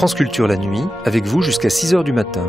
France Culture la nuit, avec vous jusqu'à 6h du matin.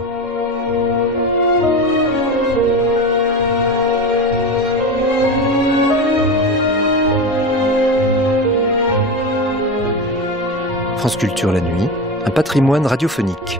France Culture la nuit, un patrimoine radiophonique.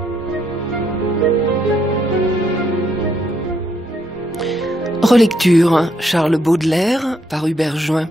Relecture, Charles Baudelaire, par Hubert Join,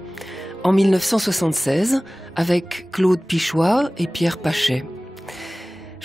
en 1976, avec Claude Pichois et Pierre Pachet.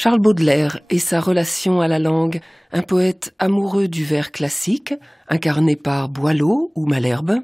Charles Baudelaire et sa relation à la langue, un poète amoureux du vers classique, incarné par Boileau ou Malherbe,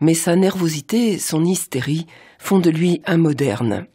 mais sa nervosité, son hystérie font de lui un moderne.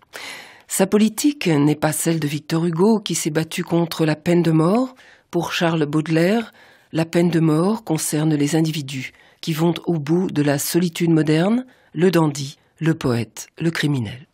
Sa politique n'est pas celle de Victor Hugo qui s'est battu contre la peine de mort. Pour Charles Baudelaire, la peine de mort concerne les individus qui vont au bout de la solitude moderne, le dandy, le poète, le criminel.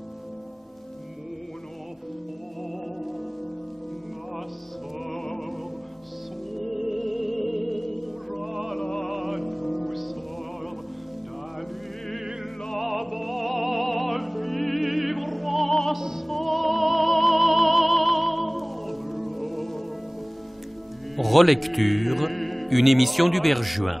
Relecture, une émission du Berjuin.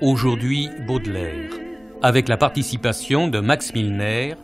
Aujourd'hui, Baudelaire, avec la participation de Max Milner,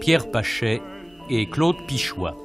Pierre Pachet et Claude Pichois.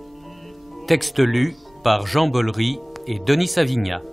Texte lu par Jean Bollery et Denis Savigna.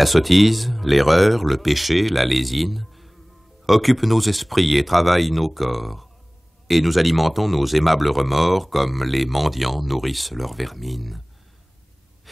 La sottise, l'erreur, le péché, la lésine occupent nos esprits et travaillent nos corps, et nous alimentons nos aimables remords comme les mendiants nourrissent leur vermine.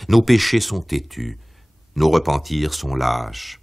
Nos péchés sont têtus, nos repentirs sont lâches.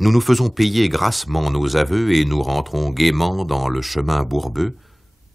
Nous nous faisons payer grassement nos aveux et nous rentrons gaiement dans le chemin bourbeux,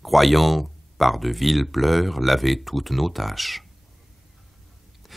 croyant, par de vils pleurs, laver toutes nos tâches.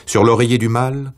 Sur l'oreiller du mal,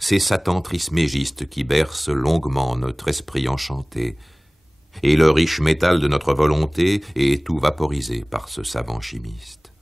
c'est Satan trismégiste qui berce longuement notre esprit enchanté, et le riche métal de notre volonté est tout vaporisé par ce savant chimiste.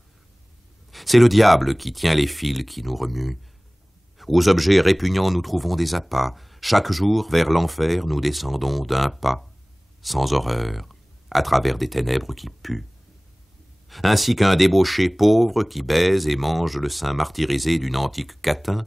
C'est le diable qui tient les fils qui nous remuent. Aux objets répugnants nous trouvons des appâts. Chaque jour, vers l'enfer, nous descendons d'un pas, sans horreur, à travers des ténèbres qui puent. Ainsi qu'un débauché pauvre qui baise et mange le sein martyrisé d'une antique catin,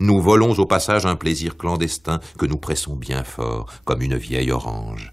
nous volons au passage un plaisir clandestin que nous pressons bien fort, comme une vieille orange.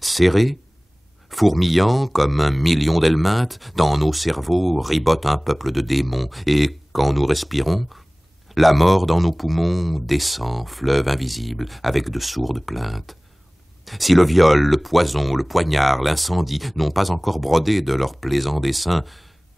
Serrés, fourmillant comme un million d'helminthes, dans nos cerveaux ribote un peuple de démons, et quand nous respirons, la mort dans nos poumons descend, fleuve invisible, avec de sourdes plaintes. Si le viol, le poison, le poignard, l'incendie n'ont pas encore brodé de leurs plaisants dessins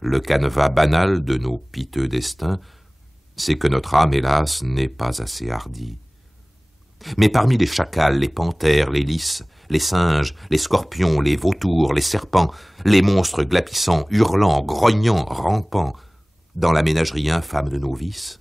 le canevas banal de nos piteux destins, c'est que notre âme, hélas, n'est pas assez hardie. Mais parmi les chacals, les panthères, les lys, les singes, les scorpions, les vautours, les serpents, les monstres glapissants, hurlants, grognants, rampants, dans la ménagerie infâme de nos vices,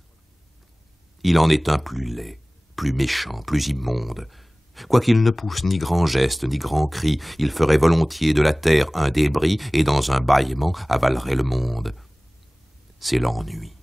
il en est un plus laid, plus méchant, plus immonde. Quoiqu'il ne pousse ni grand geste, ni grand cri, il ferait volontiers de la terre un débris et dans un bâillement avalerait le monde. C'est l'ennui.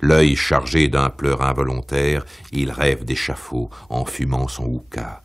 L'œil chargé d'un pleur involontaire, il rêve d'échafaud en fumant son houka.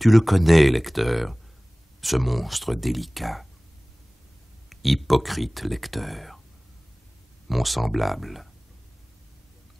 Tu le connais, lecteur, ce monstre délicat. Hypocrite lecteur, mon semblable,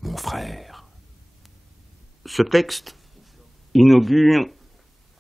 mon frère. Ce texte inaugure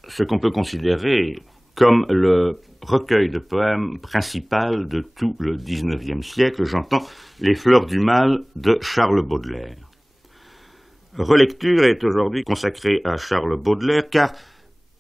ce qu'on peut considérer comme le recueil de poèmes principal de tout le XIXe siècle, j'entends Les Fleurs du Mal de Charles Baudelaire. Relecture est aujourd'hui consacrée à Charles Baudelaire car,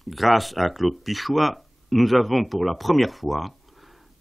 grâce à Claude Pichois, nous avons pour la première fois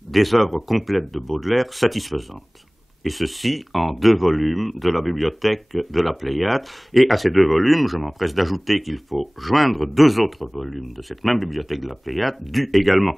des œuvres complètes de Baudelaire satisfaisantes. et ceci en deux volumes de la bibliothèque de la Pléiade. Et à ces deux volumes, je m'empresse d'ajouter qu'il faut joindre deux autres volumes de cette même bibliothèque de la Pléiade, dus également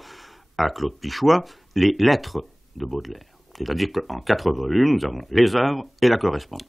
à Claude Pichois, les lettres de Baudelaire. C'est-à-dire qu'en quatre volumes, nous avons les œuvres et la correspondance.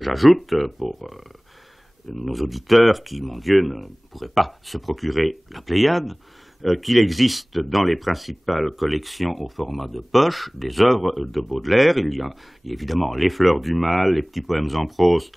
J'ajoute, euh, pour euh, nos auditeurs qui, mon Dieu, ne pourraient pas se procurer la Pléiade, euh, qu'il existe dans les principales collections au format de poche des œuvres de Baudelaire. Il y a, évidemment Les Fleurs du Mal, les petits poèmes en prose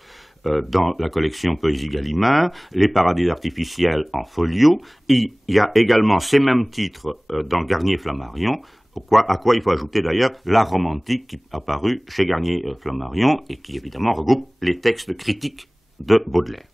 dans la collection Poésie Gallimard, Les Paradis artificiels en folio. Il y a également ces mêmes titres dans Garnier Flammarion, à quoi il faut ajouter d'ailleurs l'art romantique qui a paru chez Garnier euh, Flammarion et qui évidemment regroupe les textes critiques de Baudelaire.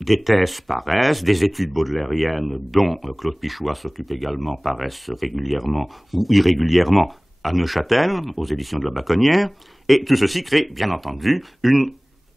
Des thèses paraissent, des études baudelairiennes dont euh, Claude Pichois s'occupe également paraissent régulièrement ou irrégulièrement à Neuchâtel, aux éditions de la Baconnière, et tout ceci crée bien entendu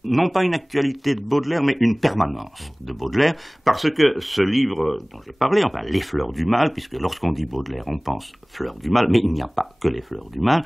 non pas une actualité de Baudelaire, mais une permanence de Baudelaire, parce que ce livre dont j'ai parlé, enfin Les Fleurs du Mal, puisque lorsqu'on dit Baudelaire, on pense Fleurs du Mal, mais il n'y a pas que les Fleurs du Mal,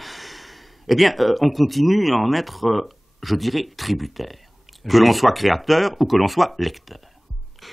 eh bien, euh, on continue à en être, euh, je dirais, tributaire, que l'on soit créateur ou que l'on soit lecteur.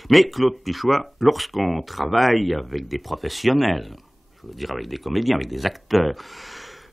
Mais Claude Pichois, lorsqu'on travaille avec des professionnels, je veux dire avec des comédiens, avec des acteurs,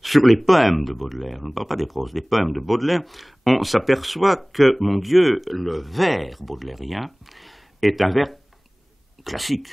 sur les poèmes de Baudelaire, je ne parle pas des proses, des poèmes de Baudelaire, on s'aperçoit que, mon Dieu, le vers baudelairien est un vers classique.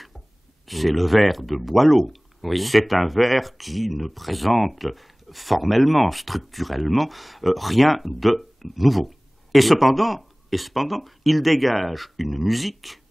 C'est le vers de Boileau. C'est un vers qui ne présente formellement, structurellement, euh, rien de nouveau. Et cependant, et cependant, il dégage une musique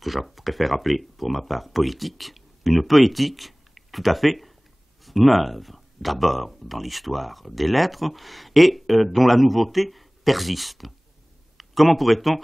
que je préfère appeler pour ma part poétique, une poétique tout à fait neuve d'abord dans l'histoire des lettres, et euh, dont la nouveauté persiste. Comment pourrait-on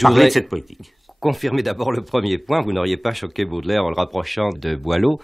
parler de cette poétique? Confirmer d'abord le premier point, vous n'auriez pas choqué Baudelaire en le rapprochant de Boileau.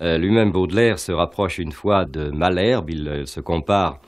Euh, lui-même, Baudelaire se rapproche une fois de Malherbe, il euh, se compare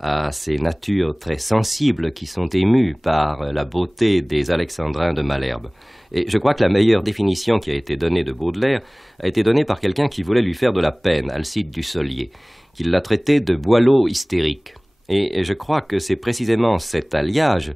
à ces natures très sensibles qui sont émues par la beauté des Alexandrins de Malherbe. Et je crois que la meilleure définition qui a été donnée de Baudelaire a été donnée par quelqu'un qui voulait lui faire de la peine, Alcide Dussolier, qui l'a traité de boileau hystérique. Et je crois que c'est précisément cet alliage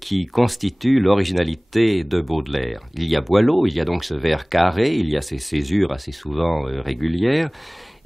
qui constitue l'originalité de Baudelaire. Il y a Boileau, il y a donc ce vers carré, il y a ces césures assez souvent euh, régulières,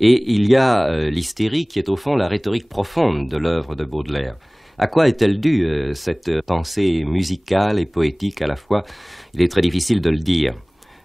et il y a euh, l'hystérie qui est au fond la rhétorique profonde de l'œuvre de Baudelaire. À quoi est-elle due euh, cette pensée musicale et poétique à la fois? Il est très difficile de le dire.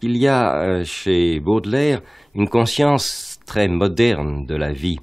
Il y a euh, chez Baudelaire une conscience très moderne de la vie,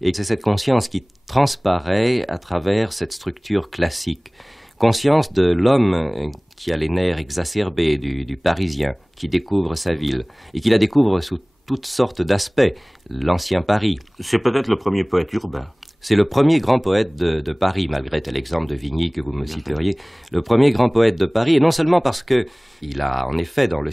et c'est cette conscience qui transparaît à travers cette structure classique. Conscience de l'homme euh, qui a les nerfs exacerbés du, du Parisien, qui découvre sa ville, et qui la découvre sous toutes sortes d'aspects, l'ancien Paris. C'est peut-être le premier poète urbain. C'est le premier grand poète de, Paris, malgré tel exemple de Vigny que vous me citeriez. Le premier grand poète de Paris, et non seulement parce que il a en effet dans le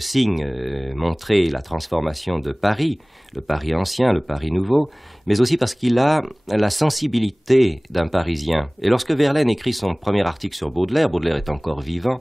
signe euh, montré la transformation de Paris, le Paris ancien, le Paris nouveau, mais aussi parce qu'il a la sensibilité d'un Parisien. Et lorsque Verlaine écrit son premier article sur Baudelaire, Baudelaire est encore vivant,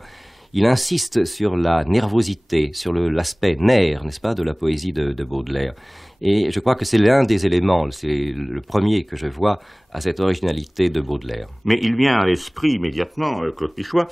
il insiste sur la nervosité, sur l'aspect nerf, n'est-ce pas, de la poésie de, de Baudelaire. Et je crois que c'est l'un des éléments, c'est le premier que je vois à cette originalité de Baudelaire. Mais il vient à l'esprit immédiatement, euh, Claude Pichois,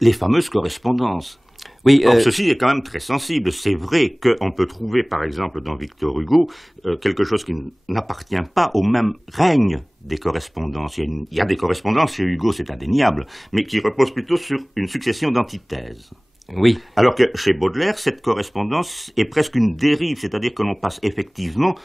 les fameuses correspondances. Oui, euh, ceci est quand même très sensible. C'est vrai qu'on peut trouver, par exemple, dans Victor Hugo, euh, quelque chose qui n'appartient pas au même règne des correspondances. Il y, a des correspondances chez Hugo, c'est indéniable, mais qui reposent plutôt sur une succession d'antithèses. Oui. Alors que chez Baudelaire, cette correspondance est presque une dérive, c'est-à-dire que l'on passe effectivement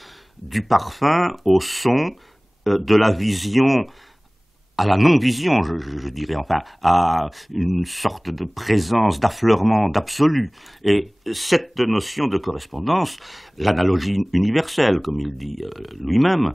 du parfum au son, euh, de la vision à la non-vision, je, dirais, enfin, à une sorte de présence, d'affleurement, d'absolu. Et cette notion de correspondance, l'analogie universelle, comme il dit euh, lui-même,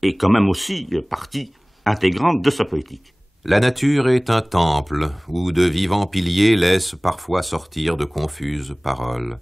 est quand même aussi partie intégrante de sa poétique. La nature est un temple où de vivants piliers laissent parfois sortir de confuses paroles.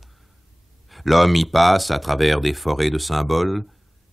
L'homme y passe à travers des forêts de symboles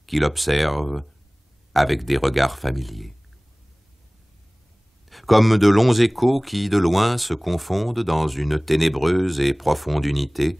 qu'il observe avec des regards familiers. Comme de longs échos qui de loin se confondent dans une ténébreuse et profonde unité,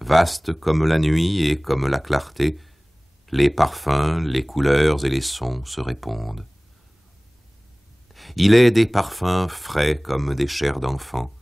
vaste comme la nuit et comme la clarté, les parfums, les couleurs et les sons se répondent. Il est des parfums frais comme des chairs d'enfants,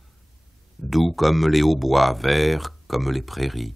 doux comme les hautbois, verts comme les prairies,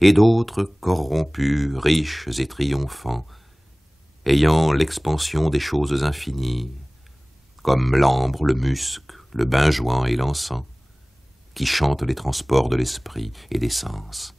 et d'autres corrompus, riches et triomphants, ayant l'expansion des choses infinies, comme l'ambre, le musc, le benjoin et l'encens, qui chantent les transports de l'esprit et des sens.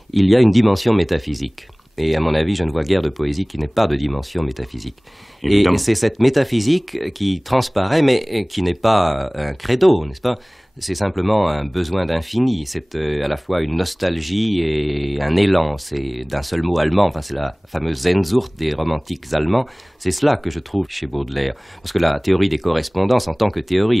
Il y a une dimension métaphysique. Et à mon avis, je ne vois guère de poésie qui n'ait pas de dimension métaphysique. Et c'est cette métaphysique qui transparaît, mais qui n'est pas un credo, n'est-ce pas? C'est simplement un besoin d'infini. C'est euh, à la fois une nostalgie et un élan. C'est d'un seul mot allemand. Enfin, c'est la fameuse Sehnsucht des romantiques allemands. C'est cela que je trouve chez Baudelaire. Parce que la théorie des correspondances, en tant que théorie,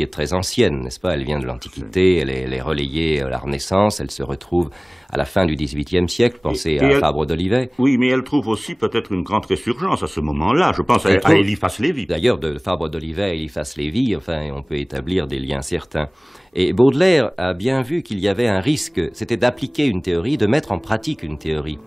est très ancienne, n'est-ce pas? Elle vient de l'Antiquité, elle est, relayée à la Renaissance, elle se retrouve à la fin du XVIIIe siècle. Pensez à Fabre d'Olivet. Oui, mais elle trouve aussi peut-être une grande résurgence à ce moment-là. Je pense à, à Eliphas Lévy. D'ailleurs, de Fabre d'Olivet à Eliphas Lévy, enfin, on peut établir des liens certains. Et Baudelaire a bien vu qu'il y avait un risque, c'était d'appliquer une théorie, de mettre en pratique une théorie,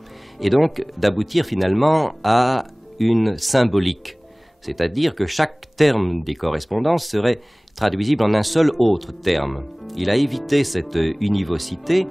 et donc d'aboutir finalement à une symbolique, c'est-à-dire que chaque terme des correspondances serait traduisible en un seul autre terme. Il a évité cette univocité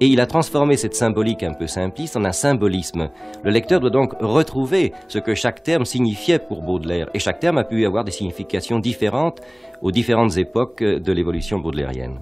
et il a transformé cette symbolique un peu simpliste en un symbolisme. Le lecteur doit donc retrouver ce que chaque terme signifiait pour Baudelaire, et chaque terme a pu avoir des significations différentes aux différentes époques de l'évolution baudelairienne.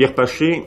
Pierre Paché,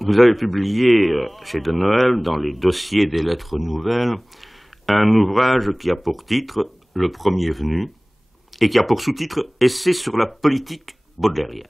vous avez publié euh, chez De Noël, dans les dossiers des lettres nouvelles, un ouvrage qui a pour titre Le premier venu et qui a pour sous-titre Essai sur la politique baudelairienne.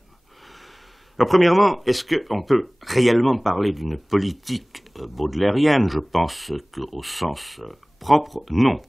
Alors, premièrement, est-ce qu'on peut réellement parler d'une politique euh, baudelairienne? Je pense qu'au sens euh, propre, non.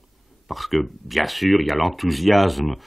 Parce que, bien sûr, il y a l'enthousiasme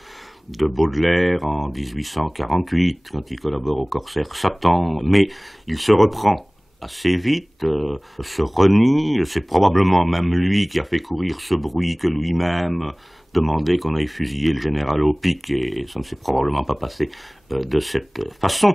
de Baudelaire en 1848, quand il collabore au Corsaire Satan, mais il se reprend assez vite, euh, se renie, c'est probablement même lui qui a fait courir ce bruit que lui-même demandait qu'on aille fusiller le général au pic, et ça ne s'est probablement pas passé euh, de cette façon.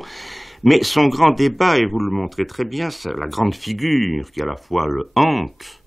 Mais son grand débat, et vous le montrez très bien, la grande figure qui à la fois le hante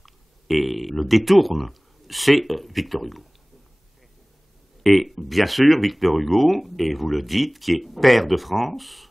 et le détourne, c'est euh, Victor Hugo. Et bien sûr, Victor Hugo, et vous le dites, qui est père de France,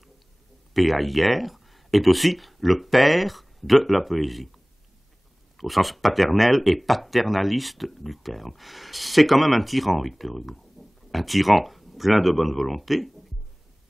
P.A.I.R., est aussi le père de la poésie, au sens paternel et paternaliste du terme. C'est quand même un tyran, Victor Hugo. un tyran plein de bonne volonté,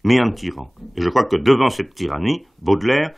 mais un tyran. Et je crois que devant cette tyrannie, Baudelaire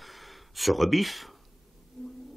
se rebiffe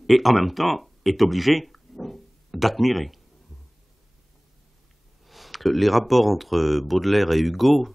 et en même temps est obligé d'admirer. Les rapports entre Baudelaire et Hugo,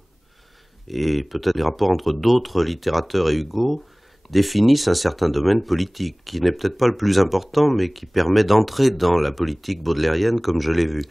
et peut-être les rapports entre d'autres littérateurs et Hugo, définissent un certain domaine politique, qui n'est peut-être pas le plus important, mais qui permet d'entrer dans la politique baudelairienne comme je l'ai vu.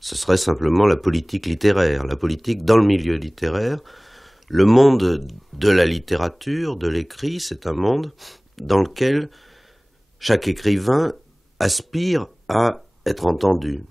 Ce serait simplement la politique littéraire, la politique dans le milieu littéraire. Le monde de la littérature, de l'écrit, c'est un monde dans lequel chaque écrivain aspire à être entendu.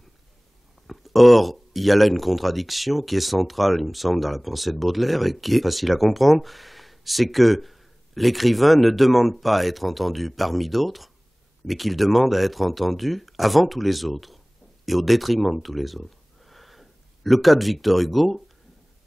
Or, il y a là une contradiction qui est centrale, il me semble, dans la pensée de Baudelaire et qui est facile à comprendre, c'est que l'écrivain ne demande pas à être entendu parmi d'autres, mais qu'il demande à être entendu avant tous les autres et au détriment de tous les autres. Le cas de Victor Hugo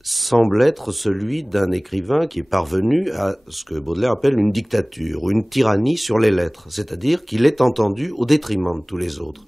semble être celui d'un écrivain qui est parvenu à ce que Baudelaire appelle une dictature ou une tyrannie sur les lettres, c'est-à-dire qu'il est entendu au détriment de tous les autres.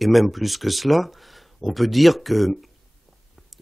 Et même plus que cela, on peut dire que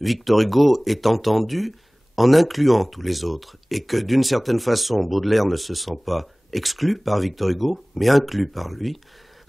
Victor Hugo est entendu en incluant tous les autres, et que d'une certaine façon, Baudelaire ne se sent pas exclu par Victor Hugo, mais inclus par lui,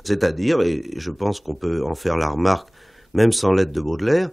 c'est-à-dire, et je pense qu'on peut en faire la remarque, même sans l'aide de Baudelaire,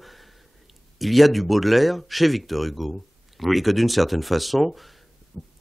il y a du Baudelaire chez Victor Hugo, et que d'une certaine façon,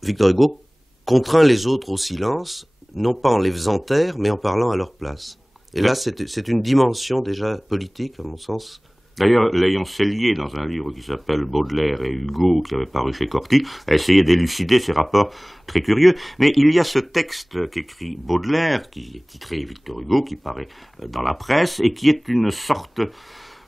Victor Hugo contraint les autres au silence, non pas en les faisant taire, mais en parlant à leur place. Et là, c'est une dimension déjà politique, à mon sens, D'ailleurs, Léon Cellier, dans un livre qui s'appelle Baudelaire et Hugo, qui avait paru chez Corti, a essayé d'élucider ces rapports très curieux. Mais il y a ce texte qu'écrit Baudelaire, qui est titré Victor Hugo, qui paraît euh, dans la presse, et qui est une sorte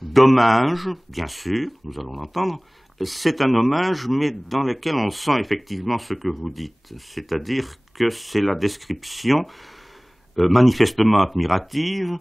d'hommage, bien sûr, nous allons l'entendre. C'est un hommage, mais dans lequel on sent effectivement ce que vous dites, c'est-à-dire que c'est la description euh, manifestement admirative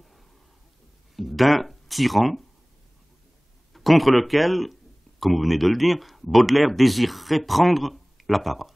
d'un tyran contre lequel, comme vous venez de le dire, Baudelaire désirerait prendre la parole.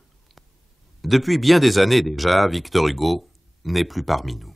Depuis bien des années déjà, Victor Hugo n'est plus parmi nous.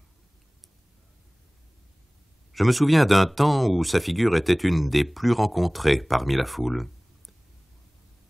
Je me souviens d'un temps où sa figure était une des plus rencontrées parmi la foule.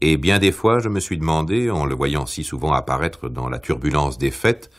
Et bien des fois, je me suis demandé, en le voyant si souvent apparaître dans la turbulence des fêtes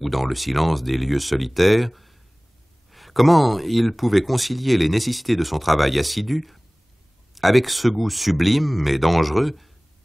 ou dans le silence des lieux solitaires, comment il pouvait concilier les nécessités de son travail assidu avec ce goût sublime mais dangereux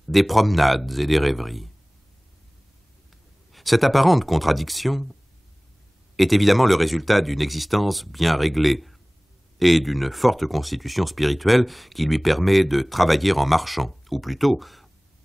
des promenades et des rêveries. Cette apparente contradiction est évidemment le résultat d'une existence bien réglée et d'une forte constitution spirituelle qui lui permet de travailler en marchant, ou plutôt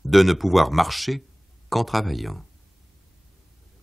de ne pouvoir marcher qu'en travaillant.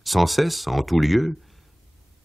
Sans cesse, en tout lieu,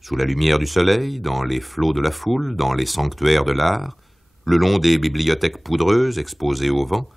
sous la lumière du soleil, dans les flots de la foule, dans les sanctuaires de l'art, le long des bibliothèques poudreuses exposées au vent,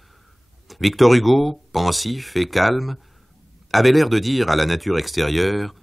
Victor Hugo, pensif et calme, avait l'air de dire à la nature extérieure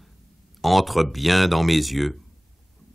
Entre bien dans mes yeux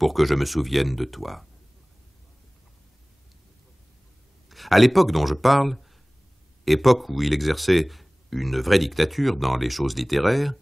pour que je me souvienne de toi. À l'époque dont je parle, époque où il exerçait une vraie dictature dans les choses littéraires,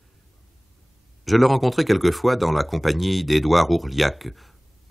je le rencontrai quelquefois dans la compagnie d'Édouard Ourliac,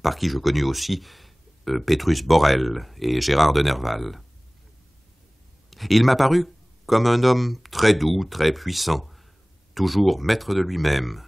par qui je connus aussi euh, Petrus Borel et Gérard de Nerval. Il m'apparut comme un homme très doux, très puissant, toujours maître de lui-même,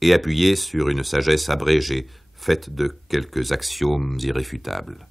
et appuyé sur une sagesse abrégée, faite de quelques axiomes irréfutables.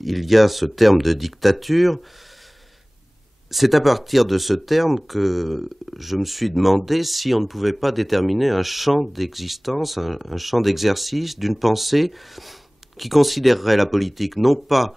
Il y a ce terme de dictature. C'est à partir de ce terme que je me suis demandé si on ne pouvait pas déterminer un champ d'existence, un, champ d'exercice d'une pensée qui considérerait la politique non pas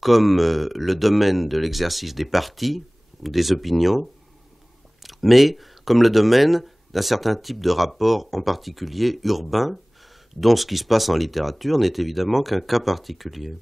comme euh, le domaine de l'exercice des partis des opinions, mais comme le domaine d'un certain type de rapport en particulier urbain, dont ce qui se passe en littérature n'est évidemment qu'un cas particulier.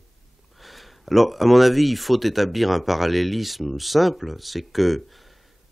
Alors, à mon avis, il faut établir un parallélisme simple, c'est que,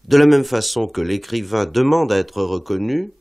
de la même façon que l'écrivain demande à être reconnu,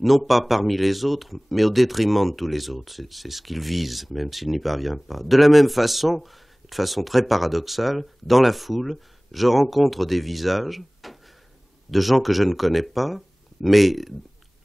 non pas parmi les autres, mais au détriment de tous les autres. C'est ce qu'il vise, même s'il n'y parvient pas. De la même façon, de façon très paradoxale, dans la foule, je rencontre des visages de gens que je ne connais pas, mais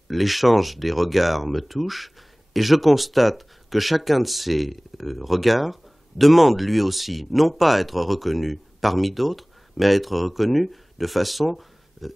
l'échange des regards me touche, et je constate que chacun de ces euh, regards demande lui aussi non pas à être reconnu parmi d'autres, mais à être reconnu de façon euh,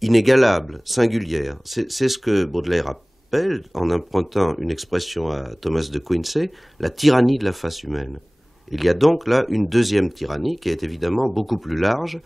inégalable, singulière. C'est ce que Baudelaire appelle, en empruntant une expression à Thomas de Quincy, la tyrannie de la face humaine. Il y a donc là une deuxième tyrannie qui est évidemment beaucoup plus large,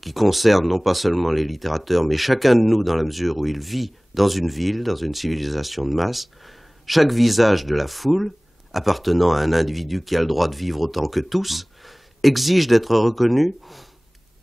qui concerne non pas seulement les littérateurs, mais chacun de nous dans la mesure où il vit dans une ville, dans une civilisation de masse. Chaque visage de la foule, appartenant à un individu qui a le droit de vivre autant que tous, exige d'être reconnu,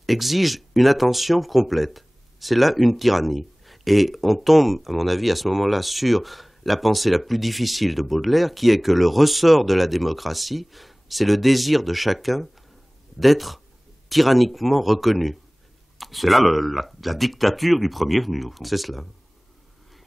exige une attention complète. C'est là une tyrannie. Et on tombe, à mon avis, à ce moment-là, sur la pensée la plus difficile de Baudelaire, qui est que le ressort de la démocratie, c'est le désir de chacun d'être tyranniquement reconnu. C'est là la, dictature du premier venu, au fond. C'est cela.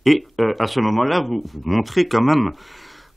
Et euh, à ce moment-là, vous, vous, montrez quand même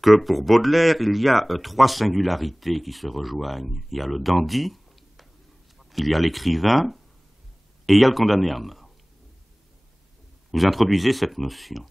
que pour Baudelaire, il y a euh, trois singularités qui se rejoignent. Il y a le dandy, il y a l'écrivain, et il y a le condamné à mort. Vous introduisez cette notion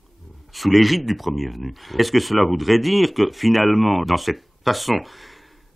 sous l'égide du premier venu. Est-ce que cela voudrait dire que finalement, dans cette façon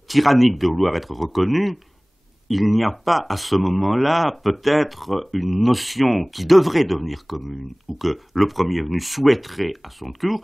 tyrannique de vouloir être reconnu, il n'y a pas à ce moment-là peut-être une notion qui devrait devenir commune, ou que le premier venu souhaiterait à son tour,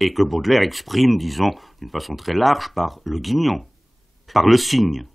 et que Baudelaire exprime, disons, d'une façon très large par le guignon, par le signe.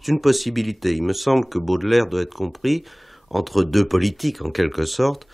C'est une possibilité. Il me semble que Baudelaire doit être compris entre deux politiques, en quelque sorte.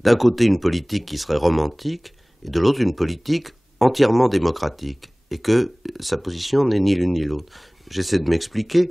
D'un côté, une politique qui serait romantique, et de l'autre, une politique entièrement démocratique, et que sa position n'est ni l'une ni l'autre. J'essaie de m'expliquer.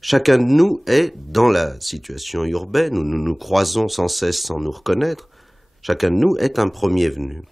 Chacun de nous est dans la situation urbaine où nous nous croisons sans cesse sans nous reconnaître. Chacun de nous est un premier venu.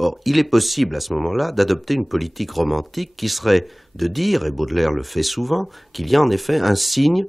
Or, il est possible à ce moment-là d'adopter une politique romantique qui serait de dire, et Baudelaire le fait souvent, qu'il y a en effet un signe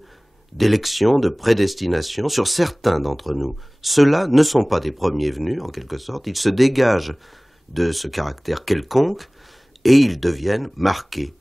d'élection, de prédestination sur certains d'entre nous. Ceux-là ne sont pas des premiers venus, en quelque sorte, ils se dégagent de ce caractère quelconque et ils deviennent marqués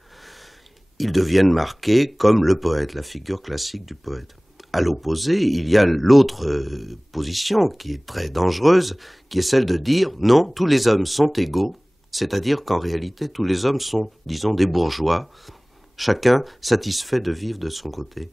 ils deviennent marqués comme le poète, la figure classique du poète. À l'opposé, il y a l'autre euh, position qui est très dangereuse, qui est celle de dire non, tous les hommes sont égaux, c'est-à-dire qu'en réalité, tous les hommes sont, disons, des bourgeois, chacun satisfait de vivre de son côté.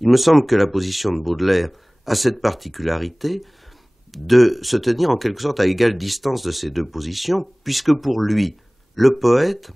Il me semble que la position de Baudelaire a cette particularité de se tenir en quelque sorte à égale distance de ces deux positions, puisque pour lui, le poète,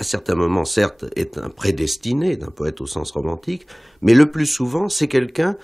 à certains moments, certes, est un prédestiné d'un poète au sens romantique, mais le plus souvent, c'est quelqu'un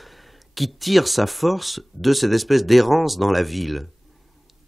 qui tire sa force de cette espèce d'errance dans la ville,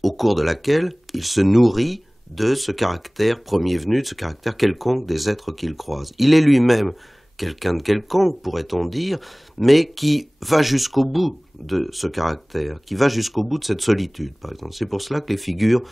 au cours de laquelle il se nourrit de ce caractère premier venu, de ce caractère quelconque des êtres qu'il croise. Il est lui-même quelqu'un de quelconque, pourrait-on dire, mais qui va jusqu'au bout de ce caractère, qui va jusqu'au bout de cette solitude, par exemple. C'est pour cela que les figures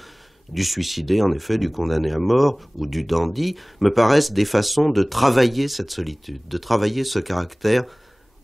du suicidé, en effet, du condamné à mort ou du dandy, me paraissent des façons de travailler cette solitude, de travailler ce caractère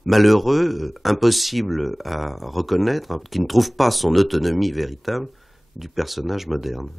malheureux, euh, impossible à reconnaître, hein, qui ne trouve pas son autonomie véritable du personnage moderne.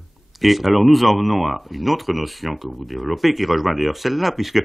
Et alors nous en venons à une autre notion que vous développez, qui rejoint d'ailleurs celle-là, puisque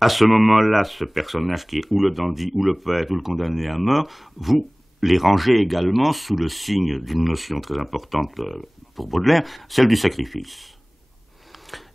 à ce moment-là, ce personnage qui est ou le dandy, ou le poète, ou le condamné à mort, vous les rangez également sous le signe d'une notion très importante euh, pour Baudelaire, celle du sacrifice.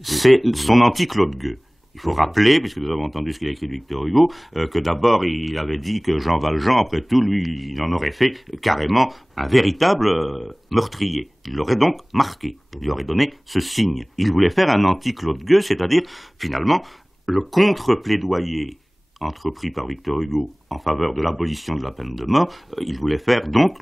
C'est son anti-Claude Gueux. Il faut rappeler, puisque nous avons entendu ce qu'il a écrit de Victor Hugo, euh, que d'abord il avait dit que Jean Valjean, après tout, lui, il en aurait fait carrément un véritable euh, meurtrier. Il l'aurait donc marqué, il lui aurait donné ce signe. Il voulait faire un anti-Claude Gueux, c'est-à-dire finalement le contre-plaidoyer entrepris par Victor Hugo en faveur de l'abolition de la peine de mort. Euh, il voulait faire donc,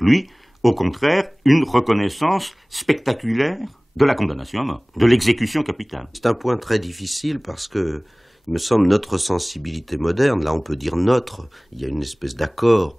lui, au contraire, une reconnaissance spectaculaire de la condamnation à mort, de l'exécution capitale. C'est un point très difficile parce que, il me semble, notre sensibilité moderne, là on peut dire notre, il y a une espèce d'accord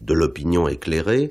de l'opinion éclairée,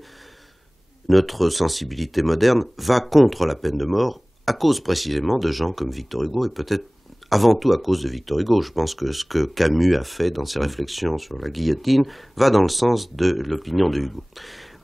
notre sensibilité moderne va contre la peine de mort à cause précisément de gens comme Victor Hugo et peut-être avant tout à cause de Victor Hugo. Je pense que ce que Camus a fait dans ses réflexions sur la guillotine va dans le sens de l'opinion de Hugo.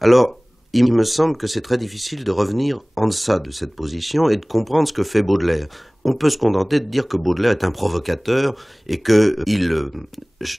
Alors, il me semble que c'est très difficile de revenir en deçà de cette position et de comprendre ce que fait Baudelaire. On peut se contenter de dire que Baudelaire est un provocateur et qu'il euh,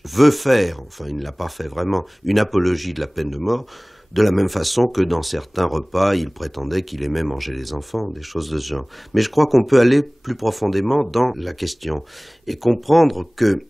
veut faire, enfin il ne l'a pas fait vraiment, une apologie de la peine de mort. de la même façon que dans certains repas, il prétendait qu'il aimait manger les enfants, des choses de ce genre. Mais je crois qu'on peut aller plus profondément dans la question et comprendre que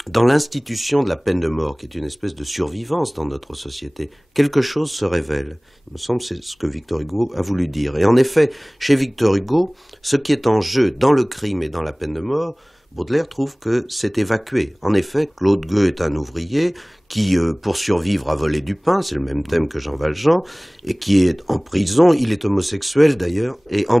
dans l'institution de la peine de mort, qui est une espèce de survivance dans notre société, quelque chose se révèle. Il me semble que c'est ce que Victor Hugo a voulu dire. Et en effet, chez Victor Hugo, ce qui est en jeu dans le crime et dans la peine de mort, Baudelaire trouve que c'est évacué. En effet, Claude Gueux est un ouvrier qui, euh, pour survivre, a volé du pain, c'est le même thème que Jean Valjean, et qui est en prison, il est homosexuel d'ailleurs, et en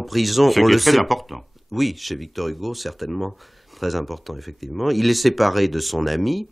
prison, on le très important. Oui, chez Victor Hugo, certainement très important, effectivement. Il est séparé de son ami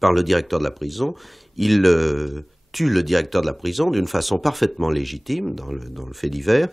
par le directeur de la prison. Il euh, tue le directeur de la prison d'une façon parfaitement légitime dans le, dans le fait divers.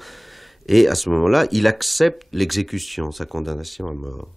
Et à ce moment-là, il accepte l'exécution, sa condamnation à mort.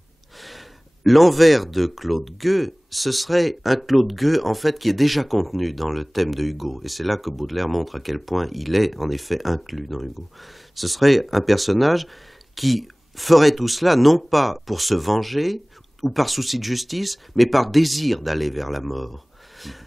L'envers de Claude Gueux, ce serait un Claude Gueux, en fait, qui est déjà contenu dans le thème de Hugo. Et c'est là que Baudelaire montre à quel point il est, en effet, inclus dans Hugo. Ce serait un personnage qui ferait tout cela non pas pour se venger ou par souci de justice, mais par désir d'aller vers la mort.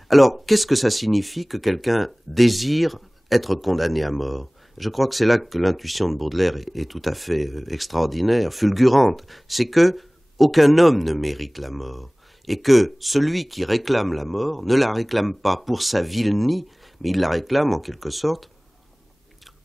Alors, qu'est-ce que ça signifie que quelqu'un désire être condamné à mort? Je crois que c'est là que l'intuition de Baudelaire est, tout à fait euh, extraordinaire, fulgurante. C'est que aucun homme ne mérite la mort, et que celui qui réclame la mort ne la réclame pas pour sa vilenie, mais il la réclame en quelque sorte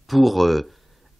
pour euh,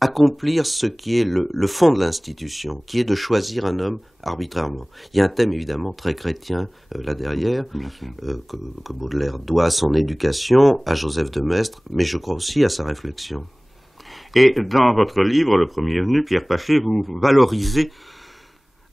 accomplir ce qui est le, fond de l'institution, qui est de choisir un homme arbitrairement. Il y a un thème évidemment très chrétien euh, là derrière, euh, que, que, Baudelaire doit à son éducation, à Joseph de Maistre, mais je crois aussi à sa réflexion. Et dans votre livre, Le premier venu, Pierre Paché, vous valorisez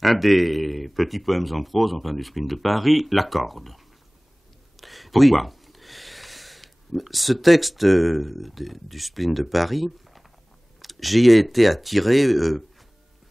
un des petits poèmes en prose, enfin du Spleen de Paris, La corde. Pourquoi? Ce texte euh, du Spleen de Paris, j'y ai été attiré euh,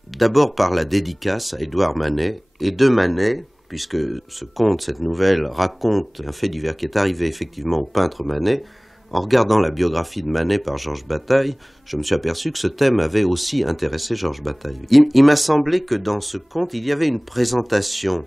d'abord par la dédicace à Édouard Manet, et de Manet, puisque ce conte, cette nouvelle, raconte un fait divers qui est arrivé effectivement au peintre Manet, en regardant la biographie de Manet par Georges Bataille, je me suis aperçu que ce thème avait aussi intéressé Georges Bataille. Il, m'a semblé que dans ce conte, il y avait une présentation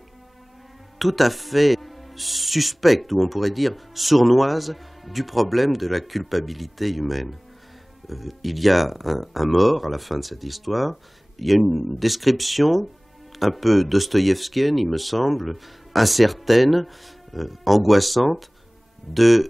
tout à fait suspecte, ou on pourrait dire sournoise, du problème de la culpabilité humaine. Euh, il y a un, mort à la fin de cette histoire, il y a une description un peu dostoïevskienne, il me semble, incertaine, euh, angoissante, de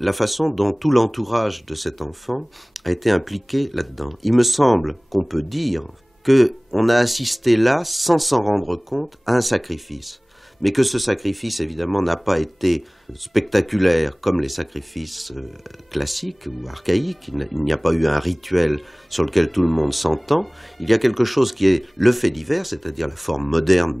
la façon dont tout l'entourage de cet enfant a été impliqué là-dedans. Il me semble qu'on peut dire qu'on a assisté là, sans s'en rendre compte, à un sacrifice mais que ce sacrifice, évidemment, n'a pas été spectaculaire comme les sacrifices euh, classiques ou archaïques. Il n'y a pas eu un rituel sur lequel tout le monde s'entend. Il y a quelque chose qui est le fait divers, c'est-à-dire la forme moderne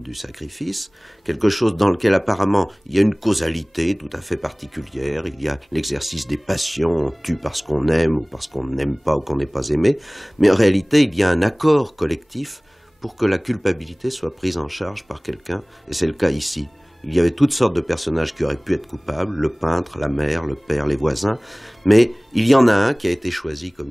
du sacrifice, quelque chose dans lequel apparemment il y a une causalité tout à fait particulière. Il y a l'exercice des passions, on tue parce qu'on aime ou parce qu'on n'aime pas ou qu'on n'est pas aimé. Mais en réalité, il y a un accord collectif pour que la culpabilité soit prise en charge par quelqu'un, et c'est le cas ici. Il y avait toutes sortes de personnages qui auraient pu être coupables, le peintre, la mère, le père, les voisins, mais il y en a un qui a été choisi comme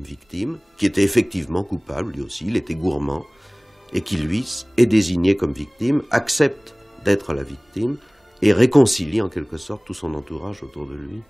victime, qui était effectivement coupable, lui aussi, il était gourmand, et qui, lui, est désigné comme victime, accepte d'être la victime, et réconcilie en quelque sorte tout son entourage autour de lui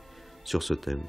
sur ce thème.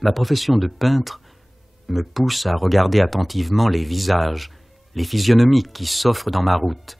Ma profession de peintre me pousse à regarder attentivement les visages, les physionomies qui s'offrent dans ma route.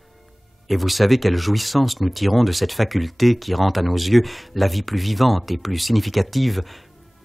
Et vous savez quelle jouissance nous tirons de cette faculté qui rend à nos yeux la vie plus vivante et plus significative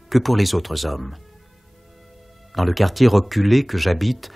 que pour les autres hommes. Dans le quartier reculé que j'habite,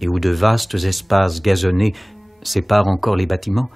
et où de vastes espaces gazonnés séparent encore les bâtiments,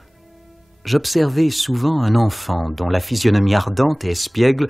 j'observais souvent un enfant dont la physionomie ardente et espiègle,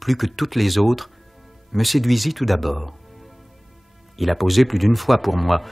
plus que toutes les autres, me séduisit tout d'abord. Il a posé plus d'une fois pour moi,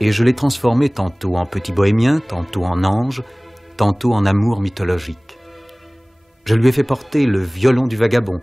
et je l'ai transformé tantôt en petit bohémien, tantôt en ange, tantôt en amour mythologique. Je lui ai fait porter le violon du vagabond,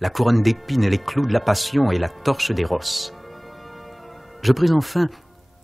la couronne d'épines et les clous de la passion et la torche des rosses. Je pris enfin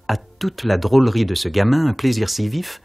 à toute la drôlerie de ce gamin un plaisir si vif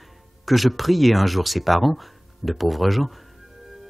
que je priai un jour ses parents, de pauvres gens,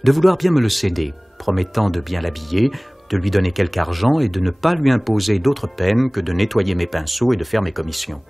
de vouloir bien me le céder, promettant de bien l'habiller, de lui donner quelque argent et de ne pas lui imposer d'autre peine que de nettoyer mes pinceaux et de faire mes commissions.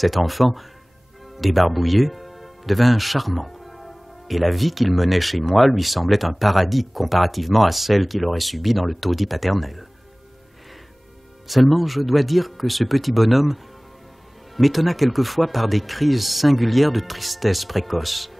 Cet enfant, débarbouillé, devint charmant. et la vie qu'il menait chez moi lui semblait un paradis comparativement à celle qu'il aurait subie dans le taudis paternel. Seulement, je dois dire que ce petit bonhomme m'étonna quelquefois par des crises singulières de tristesse précoce,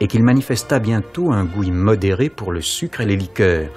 et qu'il manifesta bientôt un goût immodéré pour le sucre et les liqueurs,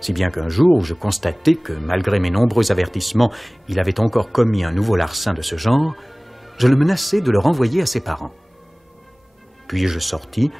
si bien qu'un jour je constatai que, malgré mes nombreux avertissements, il avait encore commis un nouveau larcin de ce genre, je le menaçai de le renvoyer à ses parents. Puis je sortis,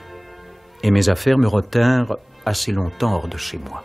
et mes affaires me retinrent assez longtemps hors de chez moi.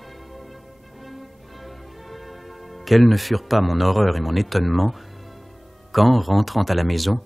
Quelles ne furent pas mon horreur et mon étonnement quand, rentrant à la maison,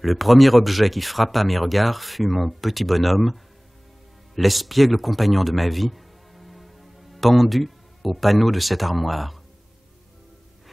le premier objet qui frappa mes regards fut mon petit bonhomme, l'espiègle compagnon de ma vie, pendu au panneau de cette armoire.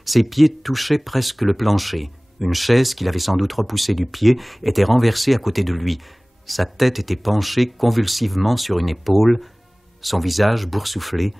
Ses pieds touchaient presque le plancher. Une chaise qu'il avait sans doute repoussée du pied était renversée à côté de lui. Sa tête était penchée convulsivement sur une épaule, son visage boursouflé,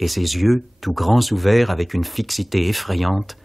et ses yeux, tout grands ouverts avec une fixité effrayante,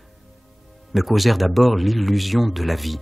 me causèrent d'abord l'illusion de la vie.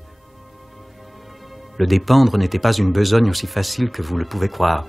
Le dépendre n'était pas une besogne aussi facile que vous le pouvez croire.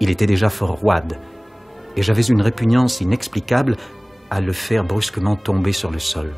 Il était déjà fort roide, et j'avais une répugnance inexplicable à le faire brusquement tomber sur le sol.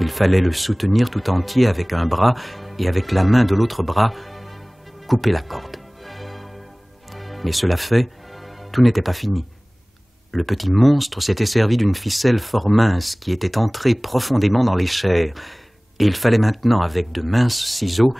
Il fallait le soutenir tout entier avec un bras et avec la main de l'autre bras couper la corde. Mais cela fait, tout n'était pas fini. Le petit monstre s'était servi d'une ficelle fort mince qui était entrée profondément dans les chairs, et il fallait maintenant, avec de minces ciseaux,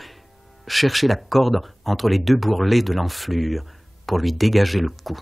chercher la corde entre les deux bourrelets de l'enflure pour lui dégager le cou.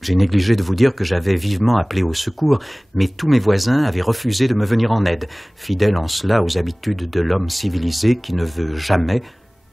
J'ai négligé de vous dire que j'avais vivement appelé au secours, mais tous mes voisins avaient refusé de me venir en aide, fidèles en cela aux habitudes de l'homme civilisé qui ne veut jamais,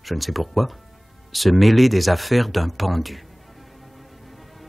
je ne sais pourquoi, se mêler des affaires d'un pendu.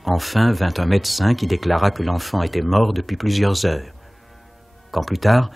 Enfin vint un médecin qui déclara que l'enfant était mort depuis plusieurs heures. Quand plus tard,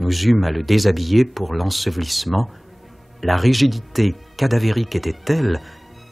nous eûmes à le déshabiller pour l'ensevelissement, la rigidité cadavérique était telle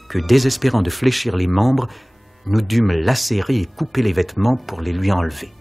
que, désespérant de fléchir les membres, nous dûmes lacérer et couper les vêtements pour les lui enlever.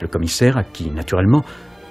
Le commissaire, à qui, naturellement,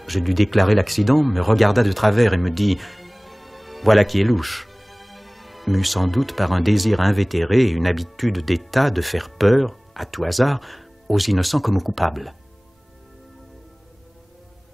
je dus déclarer l'accident, me regarda de travers et me dit Voilà qui est louche mû sans doute par un désir invétéré et une habitude d'État de faire peur, à tout hasard, aux innocents comme aux coupables.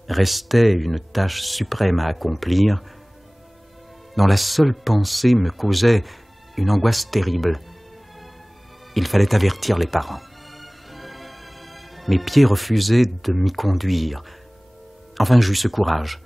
Restait une tâche suprême à accomplir, dont la seule pensée me causait une angoisse terrible. Il fallait avertir les parents. Mes pieds refusaient de m'y conduire. Enfin, j'eus ce courage.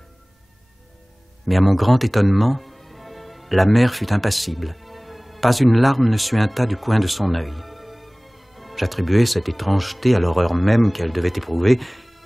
Mais à mon grand étonnement, la mère fut impassible. Pas une larme ne suinta du coin de son œil. J'attribuai cette étrangeté à l'horreur même qu'elle devait éprouver,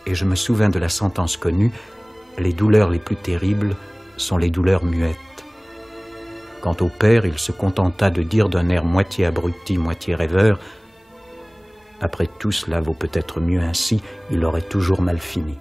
et je me souvins de la sentence connue Les douleurs les plus terribles sont les douleurs muettes. Quant au père, il se contenta de dire d'un air moitié abruti, moitié rêveur Après tout cela vaut peut-être mieux ainsi, il aurait toujours mal fini.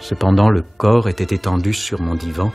Cependant, le corps était étendu sur mon divan,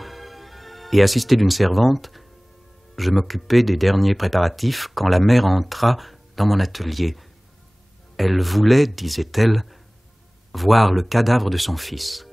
et assisté d'une servante, je m'occupais des derniers préparatifs quand la mère entra dans mon atelier. Elle voulait, disait-elle, voir le cadavre de son fils.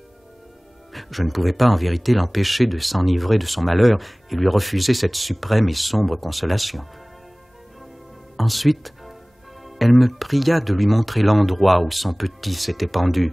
Je ne pouvais pas en vérité l'empêcher de s'enivrer de son malheur et lui refuser cette suprême et sombre consolation. Ensuite, elle me pria de lui montrer l'endroit où son petit s'était pendu.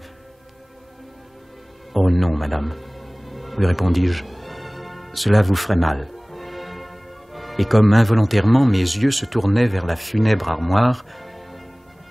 Oh non, madame, lui répondis-je cela vous ferait mal. Et comme involontairement mes yeux se tournaient vers la funèbre armoire,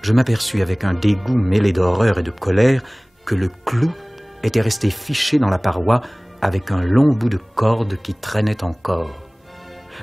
je m'aperçus avec un dégoût mêlé d'horreur et de colère que le clou était resté fiché dans la paroi avec un long bout de corde qui traînait encore.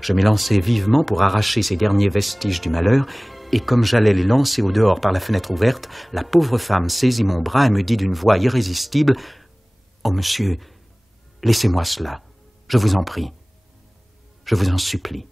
Je m'élançai vivement pour arracher ces derniers vestiges du malheur, et comme j'allais les lancer au dehors par la fenêtre ouverte, la pauvre femme saisit mon bras et me dit d'une voix irrésistible Oh, monsieur, laissez-moi cela. Je vous en prie. Je vous en supplie.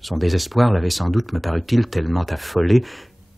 Son désespoir l'avait sans doute, me parut-il, tellement affolé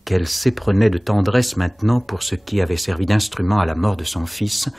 qu'elle s'éprenait de tendresse maintenant pour ce qui avait servi d'instrument à la mort de son fils,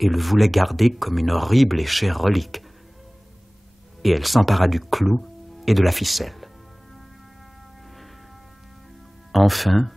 et le voulait garder comme une horrible et chère relique. Et elle s'empara du clou et de la ficelle. Enfin,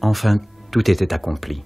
enfin, tout était accompli.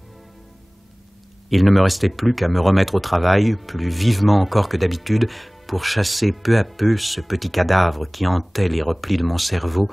Il ne me restait plus qu'à me remettre au travail, plus vivement encore que d'habitude, pour chasser peu à peu ce petit cadavre qui hantait les replis de mon cerveau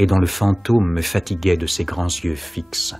et dont le fantôme me fatiguait de ses grands yeux fixes.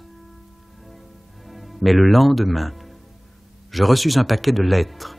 Mais le lendemain, je reçus un paquet de lettres.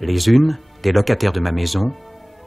Les unes des locataires de ma maison,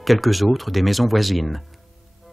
quelques autres des maisons voisines.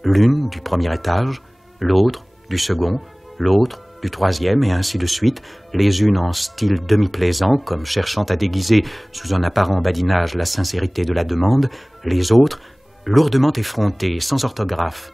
L'une du premier étage, l'autre du second, l'autre du troisième, et ainsi de suite, les unes en style demi-plaisant, comme cherchant à déguiser sous un apparent badinage la sincérité de la demande, les autres lourdement effrontées, sans orthographe,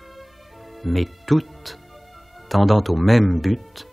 mais toutes tendant au même but,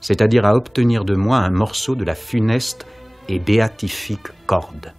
c'est-à-dire à obtenir de moi un morceau de la funeste et béatifique corde.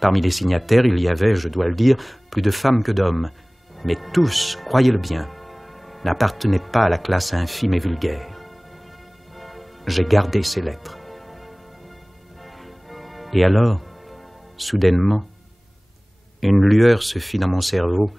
Parmi les signataires, il y avait, je dois le dire, plus de femmes que d'hommes, mais tous, croyez-le bien, n'appartenaient pas à la classe infime et vulgaire. J'ai gardé ces lettres. Et alors, soudainement, une lueur se fit dans mon cerveau,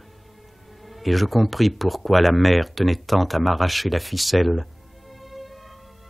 et je compris pourquoi la mère tenait tant à m'arracher la ficelle,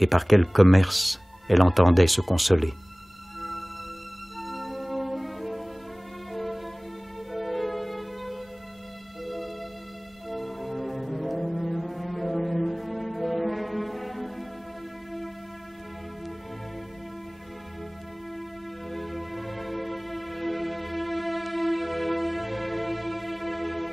et par quel commerce elle entendait se consoler.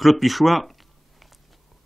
Claude Pichois,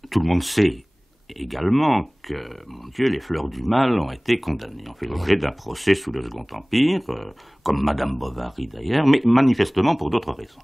tout le monde sait également que, mon Dieu, les fleurs du mal ont été condamnées, ont fait l'objet d'un procès sous le Second Empire, euh, comme Madame Bovary d'ailleurs, mais manifestement pour d'autres raisons.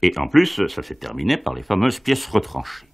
Et en plus, ça s'est terminé par les fameuses pièces retranchées.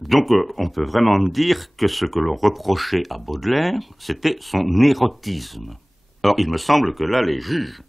Donc euh, on peut vraiment dire que ce que l'on reprochait à Baudelaire, c'était son érotisme. Or, il me semble que là, les juges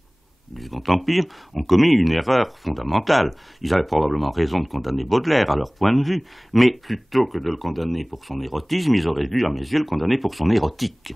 du Second Empire ont commis une erreur fondamentale. Ils avaient probablement raison de condamner Baudelaire à leur point de vue, mais plutôt que de le condamner pour son érotisme, ils auraient dû, à mes yeux, le condamner pour son érotique.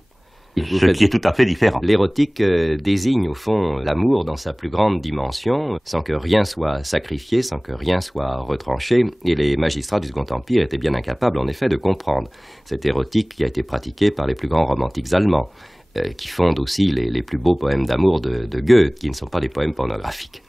Ce qui est tout à fait différent. L'érotique euh, désigne au fond l'amour dans sa plus grande dimension, sans que rien soit sacrifié, sans que rien soit retranché, et les magistrats du Second Empire étaient bien incapables en effet de comprendre cette érotique qui a été pratiquée par les plus grands romantiques allemands. Euh, qui fondent aussi les, plus beaux poèmes d'amour de, Goethe, qui ne sont pas des poèmes pornographiques.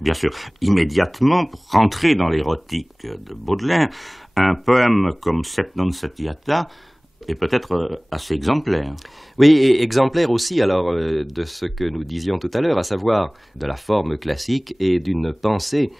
Bien sûr, immédiatement, pour rentrer dans l'érotique de Baudelaire, un poème comme Sept non satiata est peut-être euh, assez exemplaire. Oui, et exemplaire aussi alors euh, de ce que nous disions tout à l'heure, à savoir de la forme classique et d'une pensée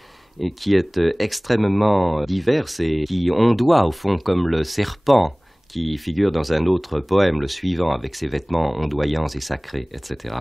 qui est extrêmement diverse et qui ondoie au fond comme le serpent qui figure dans un autre poème, le suivant, avec ses vêtements ondoyants et sacrés, etc.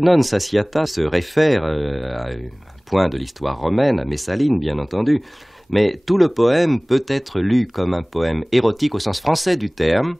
non satiata se réfère euh, à un point de l'histoire romaine, à Messaline, bien entendu, mais tout le poème peut être lu comme un poème érotique au sens français du terme,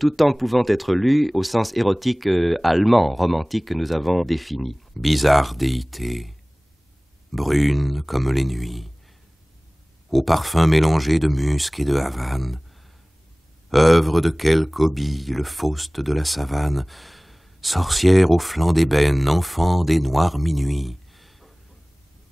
tout en pouvant être lu au sens érotique euh, allemand, romantique que nous avons défini. Bizarre déité, brune comme les nuits, au parfum mélangé de musc et de havane, œuvre de quel Cobie, le Faust de la savane, sorcière au flanc d'ébène, enfant des noirs minuits.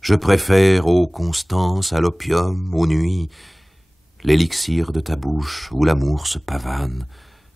Je préfère, ô Constance, à l'opium, aux nuits, l'élixir de ta bouche où l'amour se pavane,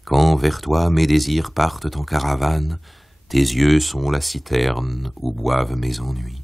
quand vers toi mes désirs partent en caravane, tes yeux sont la citerne où boivent mes ennuis.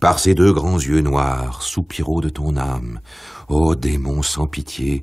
Par ces deux grands yeux noirs, soupiraux de ton âme, ô démon sans pitié,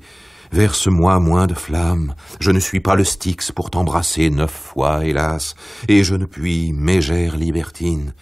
Verse-moi moins de flammes, je ne suis pas le Styx pour t'embrasser neuf fois, hélas, et je ne puis, mégère libertine,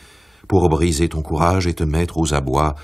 pour briser ton courage et te mettre aux abois,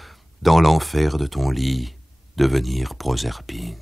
dans l'enfer de ton lit, devenir Proserpine.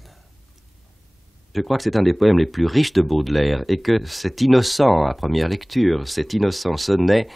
Je crois que c'est un des poèmes les plus riches de Baudelaire, et que c'est innocent à première lecture, cet innocent sonnet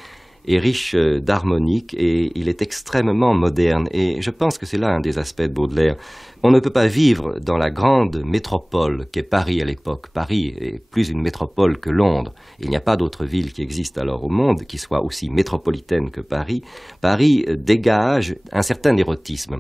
est riche euh, d'harmonique et il est extrêmement moderne. Et je pense que c'est là un des aspects de Baudelaire. On ne peut pas vivre dans la grande métropole qu'est Paris à l'époque. Paris est plus une métropole que Londres. Il n'y a pas d'autre ville qui existe alors au monde qui soit aussi métropolitaine que Paris. Paris euh, dégage un certain érotisme.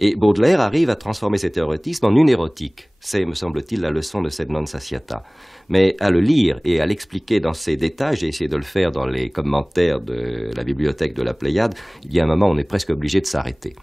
Et Baudelaire arrive à transformer cet érotisme en une érotique. C'est, me semble-t-il, la leçon de cette non satiata. Mais à le lire et à l'expliquer dans ses détails, j'ai essayé de le faire dans les commentaires de la bibliothèque de la Pléiade, il y a un moment où on est presque obligé de s'arrêter.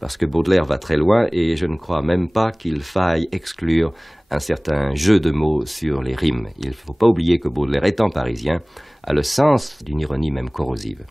parce que Baudelaire va très loin et je ne crois même pas qu'il faille exclure un certain jeu de mots sur les rimes. Il ne faut pas oublier que Baudelaire, étant parisien, a le sens d'une ironie même corrosive.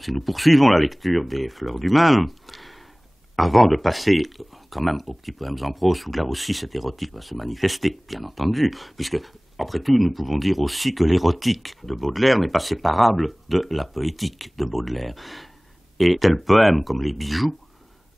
Si nous poursuivons la lecture des Fleurs du Mal, avant de passer quand même aux petits poèmes en prose, où là aussi cet érotique va se manifester, bien entendu, puisque après tout, nous pouvons dire aussi que l'érotique de Baudelaire n'est pas séparable de la poétique de Baudelaire. Et tel poème comme Les bijoux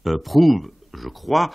euh, prouve, je crois,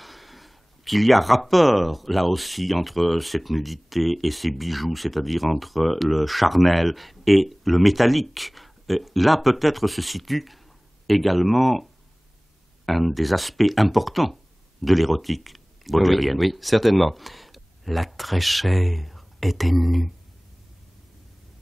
qu'il y a rapport là aussi entre cette nudité et ces bijoux, c'est-à-dire entre le charnel et le métallique. Là peut-être se situe également un des aspects importants de l'érotique baudelairienne. Oui, oui, certainement. La très chère était nue,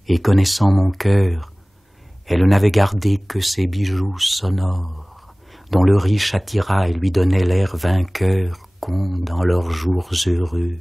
et connaissant mon cœur, elle n'avait gardé que ses bijoux sonores dont le riche attira et lui donnait l'air vainqueur qu'ont dans leurs jours heureux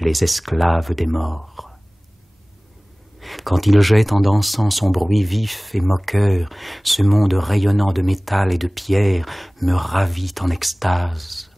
les esclaves des morts. Quand il jette en dansant son bruit vif et moqueur, ce monde rayonnant de métal et de pierre me ravit en extase,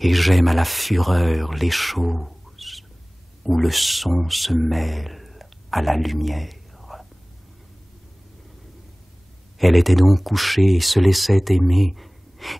et j'aime à la fureur les choses où le son se mêle à la lumière. Elle était donc couchée et se laissait aimer,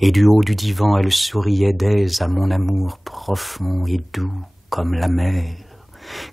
et du haut du divan elle souriait d'aise à mon amour profond et doux comme la mer,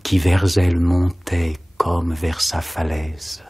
qui vers elle montait comme vers sa falaise.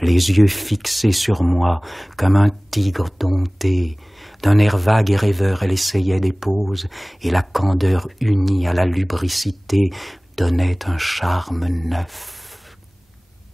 Les yeux fixés sur moi comme un tigre dompté, d'un air vague et rêveur elle essayait des poses, et la candeur unie à la lubricité donnait un charme neuf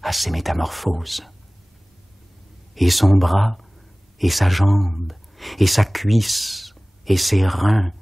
à ces métamorphoses. Et son bras, et sa jambe, et sa cuisse, et ses reins,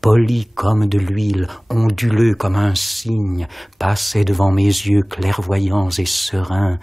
polis comme de l'huile, onduleux comme un cygne, passaient devant mes yeux clairvoyants et sereins,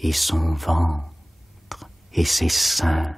et son ventre, et ses seins,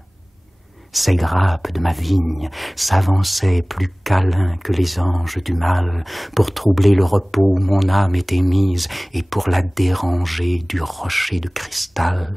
ces grappes de ma vigne s'avançaient plus câlins que les anges du mal pour troubler le repos où mon âme était mise et pour la déranger du rocher de cristal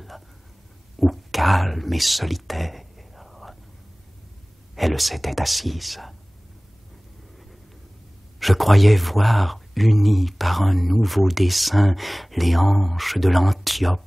où calme et solitaire, elle s'était assise. Je croyais voir unies par un nouveau dessin les hanches de l'Antiope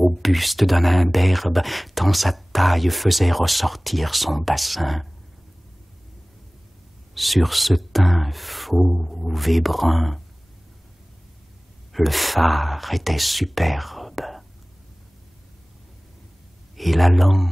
au buste d'un imberbe, tant sa taille faisait ressortir son bassin. Sur ce teint fauve et brun, le phare était superbe et la lampe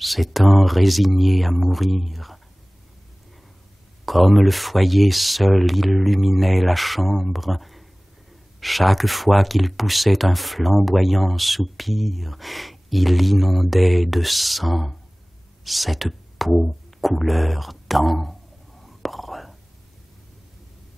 s'étant résignée à mourir. Comme le foyer seul illuminait la chambre, chaque fois qu'il poussait un flamboyant soupir, il inondait de sang cette peau couleur d'ambre.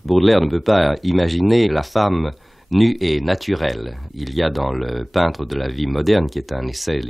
Baudelaire ne peut pas imaginer la femme nu et naturel. Il y a dans le peintre de la vie moderne, qui est un essai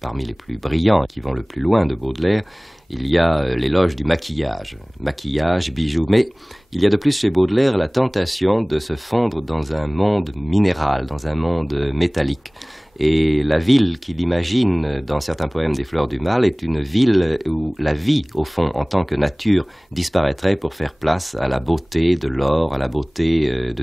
parmi les plus brillants, qui vont le plus loin de Baudelaire, il y a euh, l'éloge du maquillage, maquillage, bijoux, mais il y a de plus chez Baudelaire la tentation de se fondre dans un monde minéral, dans un monde métallique. Et la ville qu'il imagine dans certains poèmes des Fleurs du Mal est une ville où la vie, au fond, en tant que nature, disparaîtrait pour faire place à la beauté de l'or, à la beauté euh, de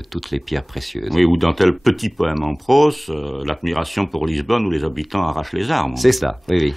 toutes les pierres précieuses. Oui, ou dans tel petit poème en prose, euh, l'admiration pour Lisbonne où les habitants arrachent les armes. C'est ça, oui, oui.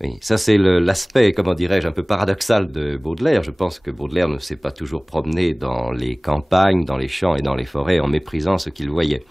Oui, ça c'est l'aspect, comment dirais-je, un peu paradoxal de Baudelaire. Je pense que Baudelaire ne s'est pas toujours promené dans les campagnes, dans les champs et dans les forêts en méprisant ce qu'il voyait.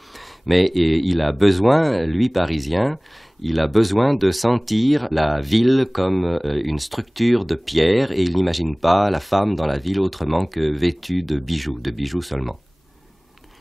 Mais il a besoin, lui parisien, il a besoin de sentir la ville comme euh, une structure de pierre et il n'imagine pas la femme dans la ville autrement que vêtue de bijoux, de bijoux seulement.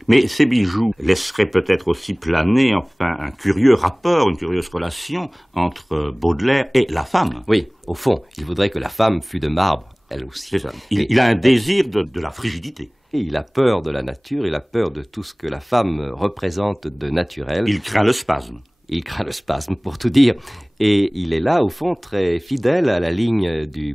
Mais ces bijoux laisseraient peut-être aussi planer enfin un curieux rapport, une curieuse relation entre Baudelaire et la femme. Oui, au fond, il voudrait que la femme fût de marbre, elle aussi. Ça. Il, a un désir de, la frigidité. Et il a peur de la nature, il a peur de tout ce que la femme représente de naturel. Il craint le spasme. Il craint le spasme, pour tout dire. Et il est là, au fond, très fidèle à la ligne du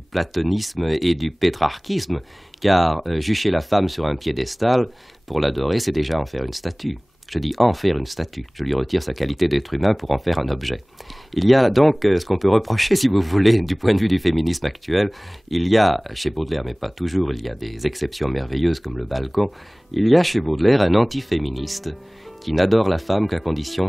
platonisme et du pétrarchisme, car euh, jucher la femme sur un piédestal, pour l'adorer, c'est déjà en faire une statue. Je dis en faire une statue. Je lui retire sa qualité d'être humain pour en faire un objet. Il y a donc euh, ce qu'on peut reprocher, si vous voulez, du point de vue du féminisme actuel. Il y a, chez Baudelaire, mais pas toujours, il y a des exceptions merveilleuses comme le balcon, il y a chez Baudelaire un antiféministe qui n'adore la femme qu'à condition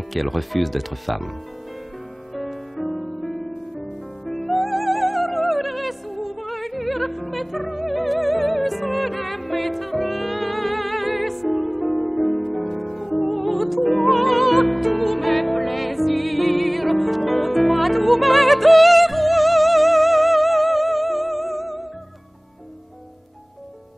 qu'elle refuse d'être femme.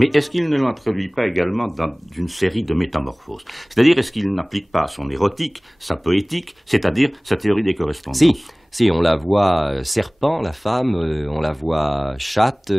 Mais est-ce qu'il ne l'introduit pas également dans une série de métamorphoses? C'est-à-dire, est-ce qu'il n'applique pas son érotique, sa poétique, c'est-à-dire sa théorie des correspondances? Si, si, on la voit euh, serpent, la femme, euh, on la voit chatte,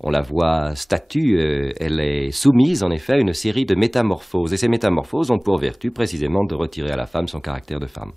on la voit statue, euh, elle est soumise en effet à une série de métamorphoses. Et ces métamorphoses ont pour vertu précisément de retirer à la femme son caractère de femme.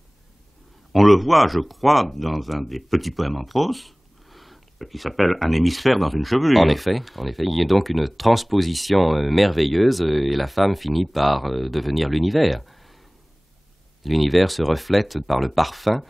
On le voit, je crois, dans un des petits poèmes en prose, qui s'appelle Un hémisphère dans une chevelure. En effet, en effet, il y a donc une transposition euh, merveilleuse euh, et la femme finit par euh, devenir l'univers. L'univers se reflète par le parfum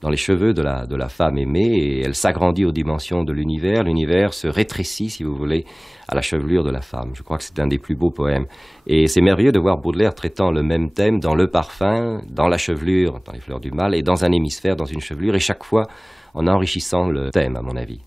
dans les cheveux de la, de la femme aimée et elle s'agrandit aux dimensions de l'univers. L'univers se rétrécit, si vous voulez, à la chevelure de la femme. Je crois que c'est un des plus beaux poèmes. Et c'est merveilleux de voir Baudelaire traitant le même thème dans le parfum, dans la chevelure, dans les fleurs du mal, et dans un hémisphère, dans une chevelure, et chaque fois en enrichissant le thème, à mon avis.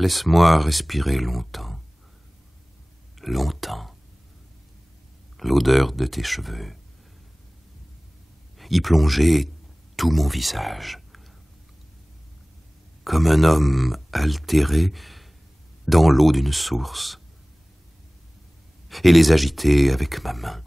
Laisse-moi respirer longtemps, longtemps, l'odeur de tes cheveux, y plonger tout mon visage, comme un homme altéré dans l'eau d'une source, et les agiter avec ma main,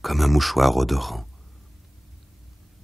comme un mouchoir odorant,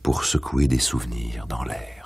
pour secouer des souvenirs dans l'air.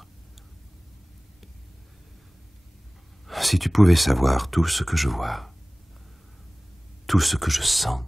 Si tu pouvais savoir tout ce que je vois, tout ce que je sens,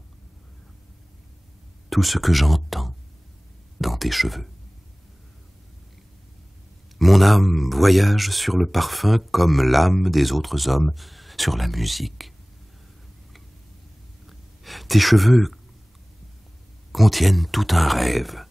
tout ce que j'entends dans tes cheveux. Mon âme voyage sur le parfum comme l'âme des autres hommes sur la musique. Tes cheveux contiennent tout un rêve,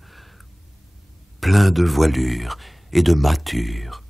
plein de voilure et de mature.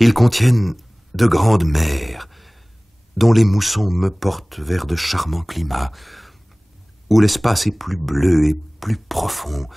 Ils contiennent de grandes mers, dont les moussons me portent vers de charmants climats, où l'espace est plus bleu et plus profond,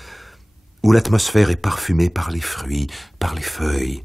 où l'atmosphère est parfumée par les fruits, par les feuilles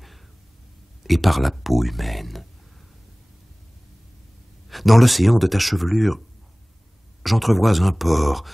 et par la peau humaine. Dans l'océan de ta chevelure, j'entrevois un port,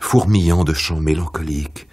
fourmillant de chants mélancoliques,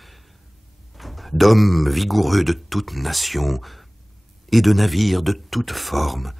d'hommes vigoureux de toute nation, et de navires de toutes formes,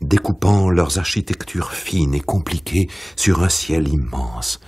découpant leurs architectures fines et compliquées sur un ciel immense,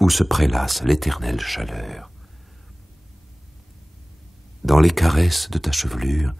où se prélasse l'éternelle chaleur. Dans les caresses de ta chevelure,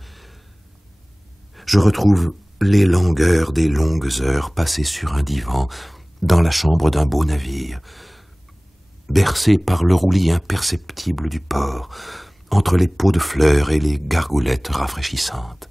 je retrouve les langueurs des longues heures passées sur un divan dans la chambre d'un beau navire, bercé par le roulis imperceptible du port, entre les pots de fleurs et les gargoulettes rafraîchissantes.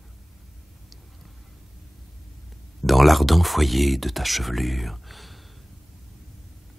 Dans l'ardent foyer de ta chevelure,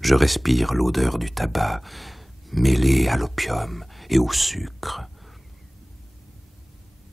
je respire l'odeur du tabac, mêlée à l'opium et au sucre.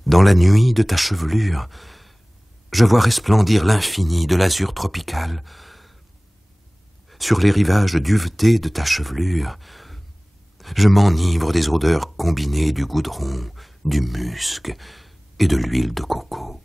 Dans la nuit de ta chevelure, je vois resplendir l'infini de l'azur tropical. Sur les rivages duvetés de ta chevelure, je m'enivre des odeurs combinées du goudron, du musc et de l'huile de coco.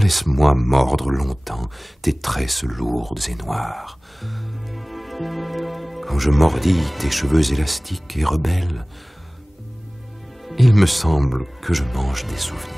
Laisse-moi mordre longtemps tes tresses lourdes et noires. Quand je mordis tes cheveux élastiques et rebelles, il me semble que je mange des souvenirs.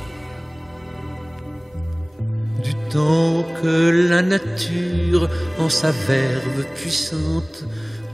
Du temps que la nature, en sa verve puissante,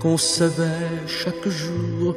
concevait chaque jour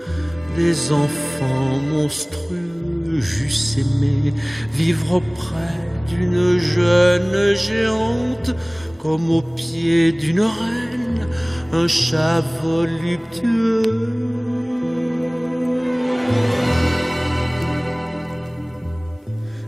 des enfants monstrueux, j'eusse aimé vivre auprès d'une jeune géante, comme au pied d'une reine, un chat voluptueux.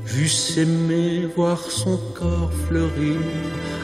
J'eusse aimé voir son corps fleurir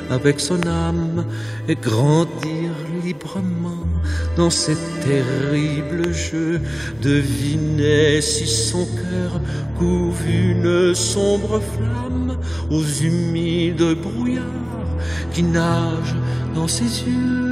avec son âme et grandir dans ces terribles jeux. Devinait si son cœur couvre une sombre flamme aux humides brouillards qui nagent dans ses yeux.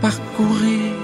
Parcourir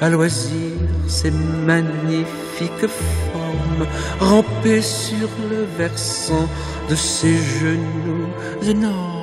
à loisir ces magnifiques formes, ramper sur le versant de ses genoux énormes.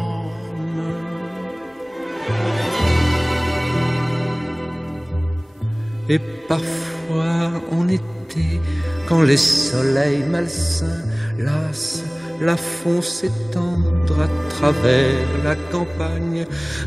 Et parfois en été, quand les soleils malsains lassent la font s'étendre à travers la campagne,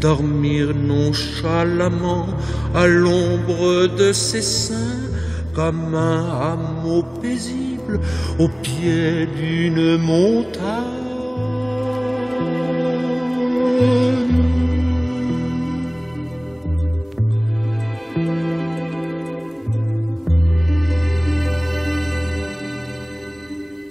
dormir nonchalamment à l'ombre de ses seins, comme un hameau paisible au pied d'une montagne.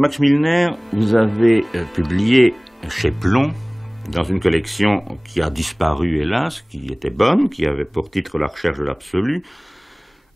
Max Milner, vous avez euh, publié chez Plomb, dans une collection qui a disparu hélas, qui était bonne, qui avait pour titre La recherche de l'absolu,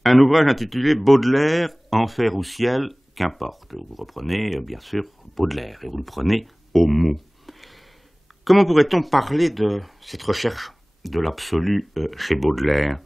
un ouvrage intitulé Baudelaire, Enfer ou ciel, qu'importe. Vous reprenez euh, bien sûr Baudelaire et vous le prenez au mot. Comment pourrait-on parler de cette recherche de l'absolu euh, chez Baudelaire?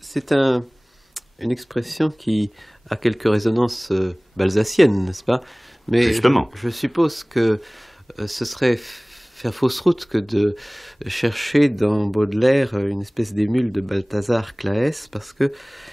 C'est un, une expression qui a quelques résonances euh, balsaciennes, n'est-ce pas? Mais Justement. Je, je suppose que euh, ce serait faire fausse route que de chercher dans Baudelaire une espèce d'émule de Balthazar Claès, parce que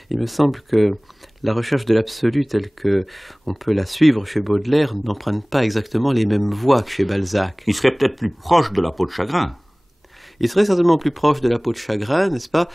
il me semble que la recherche de l'absolu telle que on peut la suivre chez Baudelaire n'emprunte pas exactement les mêmes voies que chez Balzac. Il serait peut-être plus proche de la peau de chagrin. Il serait certainement plus proche de la peau de chagrin, n'est-ce pas?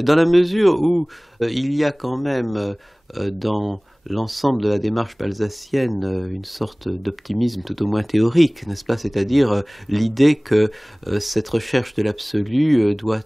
Dans la mesure où euh, il y a quand même euh, dans l'ensemble de la démarche balsacienne euh, une sorte d'optimisme tout au moins théorique, n'est-ce pas? C'est-à-dire euh, l'idée que euh, cette recherche de l'absolu doit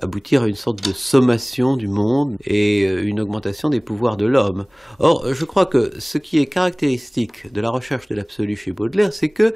aboutir à une sorte de sommation du monde et une augmentation des pouvoirs de l'homme. Or, je crois que ce qui est caractéristique de la recherche de l'absolu chez Baudelaire, c'est que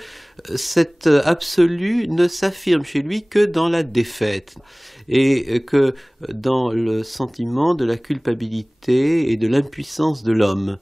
cet absolu ne s'affirme chez lui que dans la défaite et que dans le sentiment de la culpabilité et de l'impuissance de l'homme.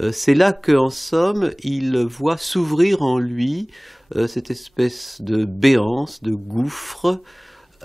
Euh, c'est là qu'en somme, il voit s'ouvrir en lui euh, cette espèce de béance, de gouffre,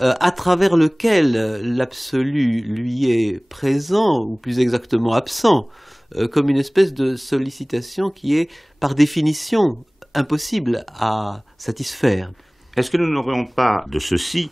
euh, à travers lequel l'absolu lui est présent, ou plus exactement absent, comme une espèce de sollicitation qui est par définition impossible à satisfaire. Est-ce que nous n'aurions pas de ceci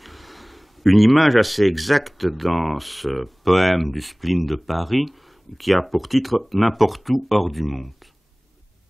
une image assez exacte dans ce poème du spleen de Paris qui a pour titre N'importe où hors du monde.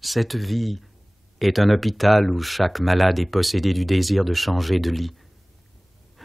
Cette vie est un hôpital où chaque malade est possédé du désir de changer de lit.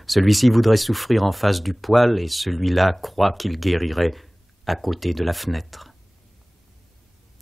Celui-ci voudrait souffrir en face du poêle et celui-là croit qu'il guérirait à côté de la fenêtre.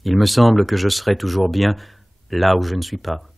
Il me semble que je serai toujours bien là où je ne suis pas.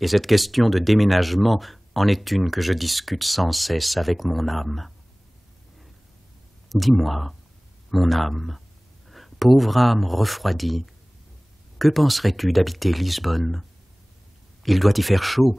Et cette question de déménagement en est une que je discute sans cesse avec mon âme. Dis-moi, mon âme, pauvre âme refroidie, que penserais-tu d'habiter Lisbonne? Il doit y faire chaud,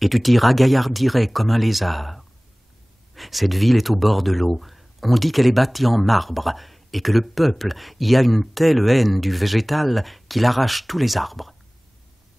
et tu t'y ragaillardirais comme un lézard. Cette ville est au bord de l'eau. On dit qu'elle est bâtie en marbre, et que le peuple y a une telle haine du végétal qu'il arrache tous les arbres.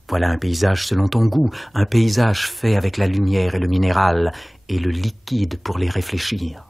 Voilà un paysage selon ton goût, un paysage fait avec la lumière et le minéral, et le liquide pour les réfléchir.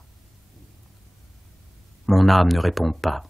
Mon âme ne répond pas.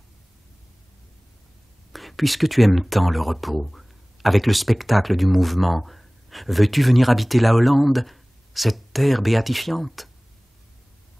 Puisque tu aimes tant le repos, avec le spectacle du mouvement, veux-tu venir habiter la Hollande, cette terre béatifiante?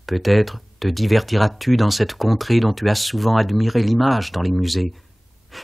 Peut-être te divertiras-tu dans cette contrée dont tu as souvent admiré l'image dans les musées.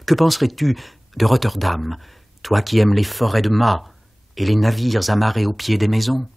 Que penserais-tu de Rotterdam, toi qui aimes les forêts de mâts et les navires amarrés au pied des maisons?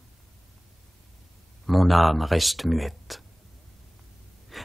Mon âme reste muette.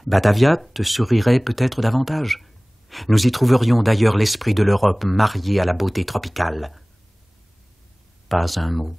Batavia te sourirait peut-être davantage. Nous y trouverions d'ailleurs l'esprit de l'Europe marié à la beauté tropicale. Pas un mot.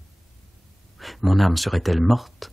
Mon âme serait-elle morte?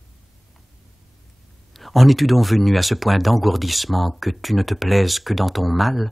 En es-tu donc venu à ce point d'engourdissement que tu ne te plaises que dans ton mal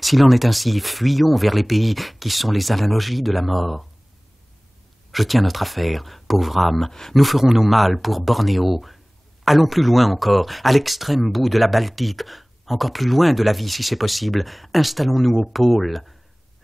S'il en est ainsi, fuyons vers les pays qui sont les analogies de la mort. Je tiens notre affaire, pauvre âme, nous ferons nos mal pour Bornéo. Allons plus loin encore, à l'extrême bout de la Baltique, encore plus loin de la vie si c'est possible, installons-nous au pôle.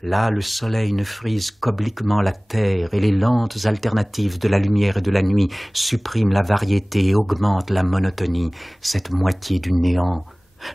Là, le soleil ne frise qu'obliquement la terre et les lentes alternatives de la lumière et de la nuit suppriment la variété et augmentent la monotonie, cette moitié du néant.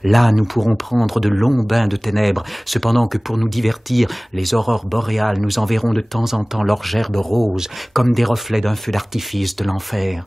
Là, nous pourrons prendre de longs bains de ténèbres, cependant que pour nous divertir, les aurores boréales nous enverront de temps en temps leurs gerbes roses, comme des reflets d'un feu d'artifice de l'enfer.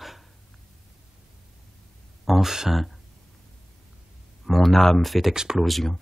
Enfin, mon âme fait explosion,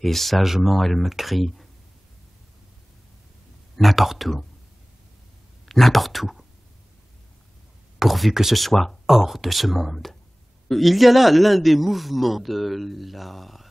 et sagement elle me crie N'importe où, n'importe où, pourvu que ce soit hors de ce monde. Il y a là l'un des mouvements de la,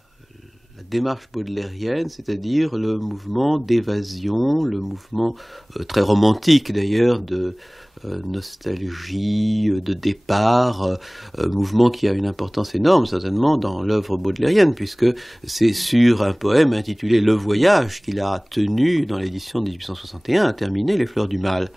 la démarche baudelairienne, c'est-à-dire le mouvement d'évasion, le mouvement euh, très romantique d'ailleurs de euh, nostalgie, euh, de départ, mouvement qui a une importance énorme certainement dans l'œuvre baudelairienne, puisque c'est sur un poème intitulé Le Voyage qu'il a tenu dans l'édition de 1861 à terminer Les Fleurs du Mal.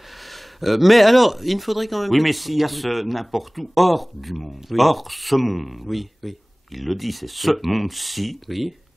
mais alors, il faudrait quand même. Oui, mais s'il y a ce n'importe où hors du monde, hors ce monde. Oui, oui. Il le dit, c'est ce monde-ci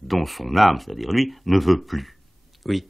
dont son âme, c'est-à-dire lui, ne veut plus. Oui.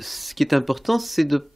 Ce qui est important, c'est de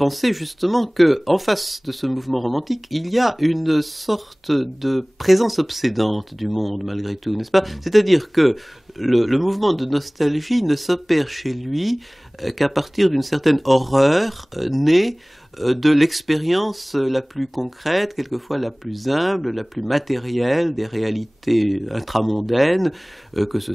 penser justement que, en face de ce mouvement romantique, il y a une sorte de présence obsédante du monde malgré tout, n'est-ce pas? Mm. C'est-à-dire que le, le, mouvement de nostalgie ne s'opère chez lui euh, qu'à partir d'une certaine horreur euh, née de l'expérience la plus concrète, quelquefois la plus humble, la plus matérielle des réalités intramondaines, que ce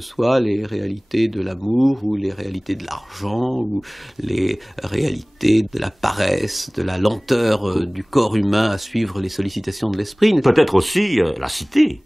soit les réalités de l'amour ou les réalités de l'argent ou les réalités de la paresse, de la lenteur du corps humain à suivre les sollicitations de l'esprit. Peut-être aussi la cité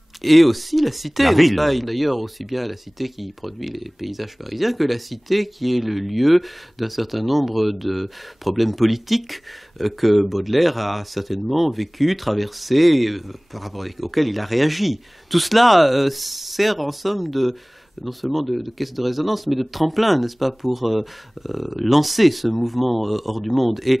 et aussi la cité. D'ailleurs, aussi bien la cité qui produit les paysages parisiens que la cité qui est le lieu d'un certain nombre de problèmes politiques euh, que Baudelaire a certainement vécu, traversé, euh, par rapport auxquels il a réagi. Tout cela euh, sert en somme de, non seulement de, caisse de résonance, mais de tremplin, n'est-ce pas, pour euh, euh, lancer ce mouvement euh, hors du monde. Et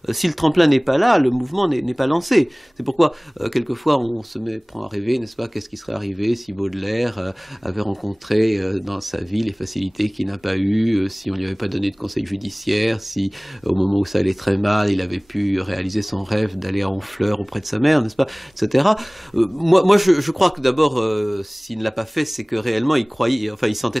si le tremplin n'est pas là, le mouvement n'est pas lancé. C'est pourquoi, quelquefois, on se met, prend à rêver, n'est-ce pas, qu'est-ce qui serait arrivé si Baudelaire avait rencontré dans sa vie les facilités qu'il n'a pas eues, si on lui avait pas donné de conseil judiciaire, si au moment où ça allait très mal, il avait pu réaliser son rêve d'aller en fleurs auprès de sa mère, n'est-ce pas, etc. moi, moi je, je, crois que d'abord, s'il ne l'a pas fait, c'est que réellement il croyait, enfin, il sentait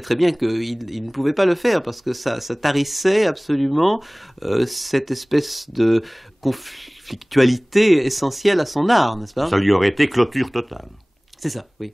très bien qu'il ne pouvait pas le faire parce que ça, tarissait absolument euh, cette espèce de conflictualité essentielle à son art, n'est-ce pas? Ça lui aurait été clôture totale. C'est ça, oui.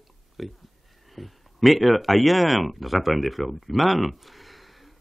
Mais euh, ailleurs, dans un poème des fleurs du mal,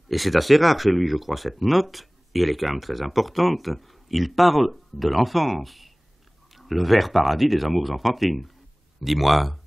et c'est assez rare chez lui, je crois, cette note, et elle est quand même très importante, il parle de l'enfance, le vert paradis des amours enfantines. Dis-moi,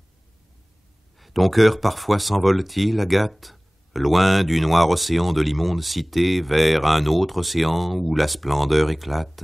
ton cœur parfois s'envole-t-il, Agathe, loin du noir océan de l'immonde cité, vers un autre océan où la splendeur éclate,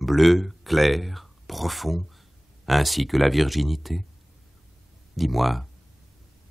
bleu, clair, profond, ainsi que la virginité? Dis-moi,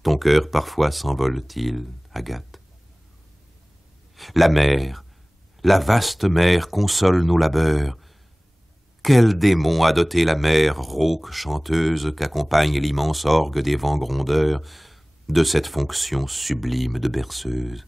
ton cœur parfois s'envole-t-il, Agathe? La mer, la vaste mer console nos labeurs. Quel démon a doté la mer rauque chanteuse qu'accompagne l'immense orgue des vents grondeurs de cette fonction sublime de berceuse?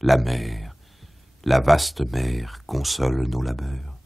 La mer, la vaste mer console nos labeurs.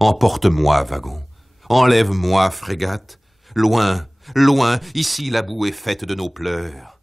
Emporte-moi, wagon, enlève-moi, frégate, loin, loin, ici la boue est faite de nos pleurs.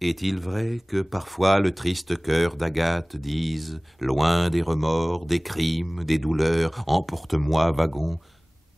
Est-il vrai que parfois le triste cœur d'Agathe dise, loin des remords, des crimes, des douleurs, emporte-moi, wagon,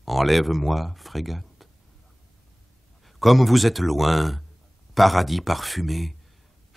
enlève-moi, frégate? Comme vous êtes loin, paradis parfumé,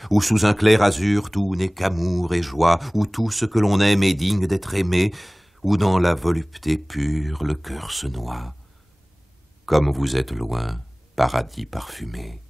où sous un clair azur tout n'est qu'amour et joie, où tout ce que l'on aime est digne d'être aimé, où dans la volupté pure le cœur se noie, comme vous êtes loin, paradis parfumé.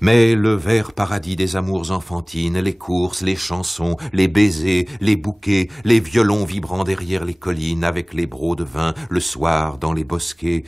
Mais le vert paradis des amours enfantines, les courses, les chansons, les baisers, les bouquets, les violons vibrant derrière les collines avec les brocs de vin le soir dans les bosquets,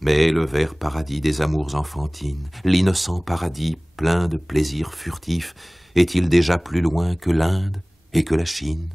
mais le vert paradis des amours enfantines, l'innocent paradis plein de plaisirs furtifs, est-il déjà plus loin que l'Inde et que la Chine?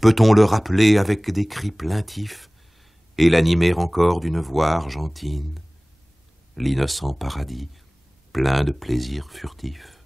Peut-on le rappeler avec des cris plaintifs et l'animer encore d'une voix argentine? L'innocent paradis plein de plaisirs furtifs.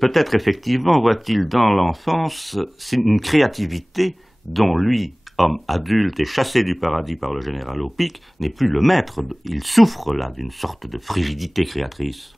Peut-être effectivement voit-il dans l'enfance une créativité dont lui, homme adulte et chassé du paradis par le général Opic, n'est plus le maître. Il souffre là d'une sorte de frigidité créatrice.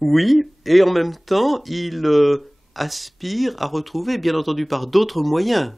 Oui, et en même temps, il euh, aspire à retrouver, bien entendu par d'autres moyens,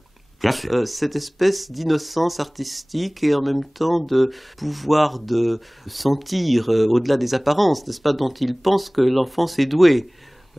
euh, cette espèce d'innocence artistique et en même temps de pouvoir de sentir euh, au-delà des apparences, n'est-ce pas, dont il pense que l'enfance est douée.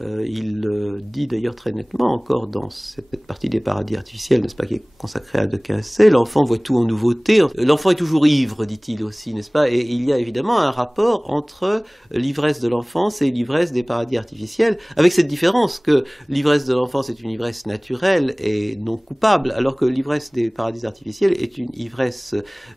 Euh, il dit d'ailleurs très nettement, encore dans cette partie des paradis artificiels, n'est-ce pas, qui est consacrée à De Quincey, l'enfant voit tout en nouveauté. L'enfant est toujours ivre, dit-il aussi, n'est-ce pas? Et il y a évidemment un rapport entre l'ivresse de l'enfance et l'ivresse des paradis artificiels, avec cette différence que l'ivresse de l'enfance est une ivresse naturelle et non coupable, alors que l'ivresse des paradis artificiels est une ivresse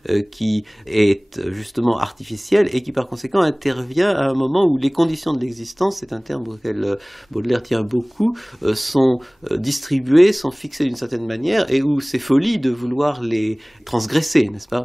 euh, qui est justement artificielle et qui par conséquent intervient à un moment où les conditions de l'existence, c'est un terme auquel Baudelaire tient beaucoup, euh, sont euh, distribuées, sont fixées d'une certaine manière, et où c'est folie de vouloir les transgresser, n'est-ce pas?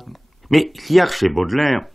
Mais il y a chez Baudelaire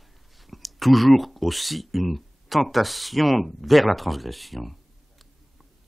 toujours aussi une tentation vers la transgression.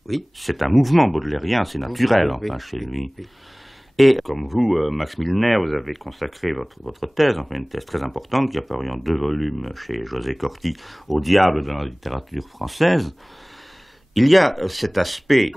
Oui. C'est un mouvement baudelairien, c'est naturel, enfin, chez lui. Et comme vous, euh, Max Milner, vous avez consacré votre, votre thèse, enfin une thèse très importante qui a paru en deux volumes chez José Corti, Au diable de la littérature française. Il y a cet aspect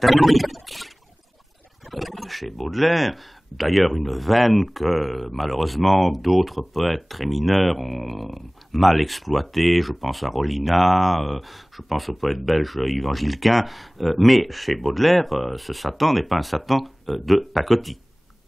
chez Baudelaire, d'ailleurs une veine que malheureusement d'autres poètes très mineurs ont mal exploitée, je pense à Rollina, euh, je pense au poète belge Yvan Gilquin, euh, mais chez Baudelaire, euh, ce Satan n'est pas un Satan de pacotille.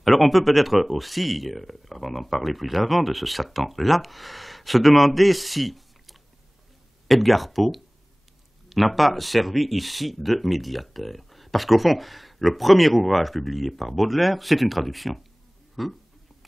Alors on peut peut-être aussi, avant d'en parler plus avant, de ce Satan-là, se demander si Edgar Poe, n'a pas servi ici de médiateur. Parce qu'au fond, le premier ouvrage publié par Baudelaire, c'est une traduction. Hmm?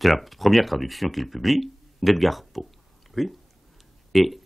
C'est la première traduction qu'il publie d'Edgar Poe. Oui. Et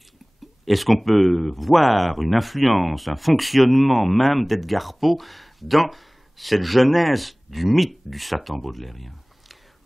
est-ce qu'on peut voir une influence, un fonctionnement même d'Edgar Poe dans cette genèse du mythe du Satan baudelairien?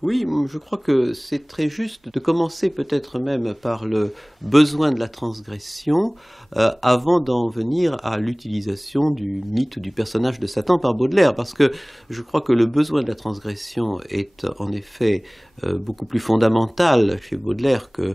Oui, je crois que c'est très juste de commencer peut-être même par le besoin de la transgression euh, avant d'en venir à l'utilisation du mythe du personnage de Satan par Baudelaire, parce que je crois que le besoin de la transgression est en effet euh, beaucoup plus fondamental chez Baudelaire que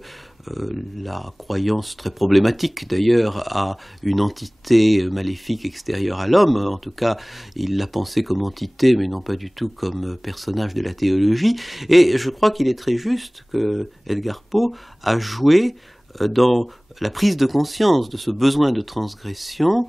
la croyance très problématique d'ailleurs à une entité maléfique extérieure à l'homme. En tout cas, il l'a pensé comme entité, mais non pas du tout comme personnage de la théologie. Et je crois qu'il est très juste que Edgar Poe a joué euh, dans la prise de conscience de ce besoin de transgression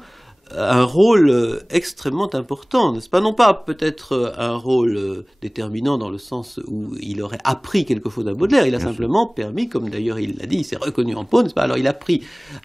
un rôle euh, extrêmement important, n'est-ce pas? Non pas peut-être euh, un rôle déterminant dans le sens où il aurait appris quelque chose à Baudelaire, il a simplement permis, comme d'ailleurs il l'a dit, il s'est reconnu en Poe, n'est-ce pas? Alors il a appris,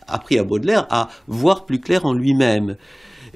appris à Baudelaire à voir plus clair en lui-même.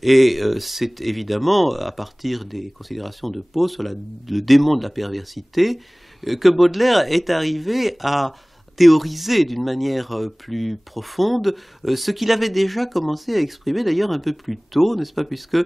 Et c'est évidemment à partir des considérations de Poe sur le démon de la perversité que Baudelaire est arrivé à théoriser d'une manière euh, plus profonde euh, ce qu'il avait déjà commencé à exprimer d'ailleurs un peu plus tôt, n'est-ce pas, puisque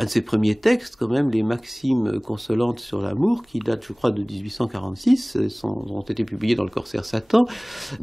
un de ses premiers textes, quand même, les Maximes consolantes sur l'amour, qui datent, je crois, de 1846, sont, ont été publiés dans le Corsaire Satan,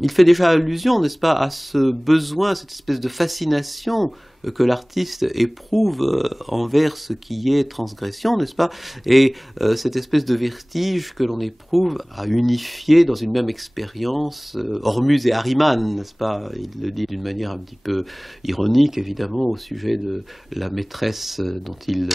il fait déjà allusion, n'est-ce pas, à ce besoin, cette espèce de fascination que l'artiste éprouve euh, envers ce qui est transgression, n'est-ce pas? Et euh, cette espèce de vertige que l'on éprouve à unifier dans une même expérience euh, Hormuz et Harriman, n'est-ce pas? Il le dit d'une manière un petit peu ironique, évidemment, au sujet de la maîtresse dont il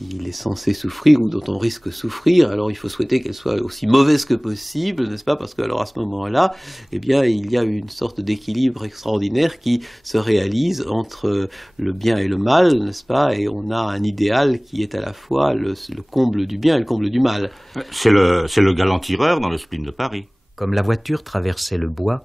il est censé souffrir ou dont on risque souffrir, alors il faut souhaiter qu'elle soit aussi mauvaise que possible, n'est-ce pas? Parce que alors à ce moment-là, eh bien, il y a une sorte d'équilibre extraordinaire qui se réalise entre le bien et le mal, n'est-ce pas? Et on a un idéal qui est à la fois le, comble du bien et le comble du mal. C'est le, c'est le galant tireur dans le spleen de Paris. Comme la voiture traversait le bois,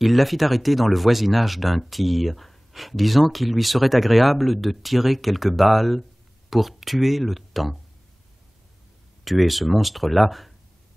il la fit arrêter dans le voisinage d'un tir, disant qu'il lui serait agréable de tirer quelques balles pour tuer le temps. Tuer ce monstre-là,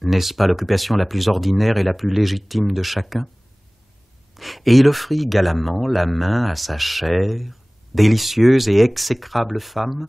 n'est-ce pas l'occupation la plus ordinaire et la plus légitime de chacun? Et il offrit galamment la main à sa chère, délicieuse et exécrable femme,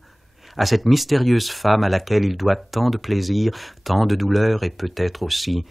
à cette mystérieuse femme à laquelle il doit tant de plaisir, tant de douleur et peut-être aussi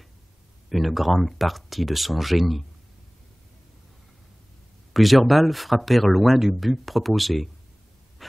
une grande partie de son génie. Plusieurs balles frappèrent loin du but proposé.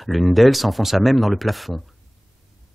L'une d'elles s'enfonça même dans le plafond.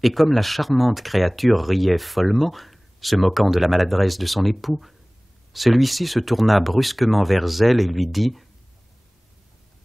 Et comme la charmante créature riait follement, se moquant de la maladresse de son époux, celui-ci se tourna brusquement vers elle et lui dit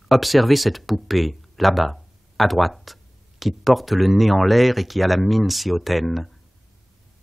Observez cette poupée, là-bas, à droite, qui porte le nez en l'air et qui a la mine si hautaine.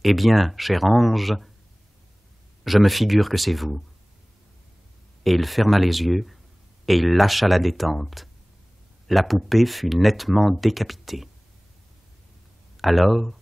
Eh bien, cher ange, je me figure que c'est vous. Et il ferma les yeux et il lâcha la détente la poupée fut nettement décapitée. Alors,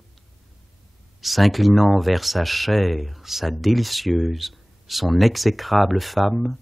s'inclinant vers sa chère, sa délicieuse, son exécrable femme,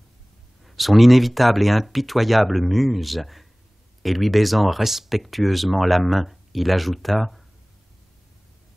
son inévitable et impitoyable muse, et lui baisant respectueusement la main, il ajouta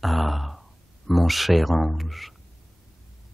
Ah, mon cher ange,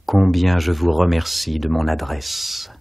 combien je vous remercie de mon adresse.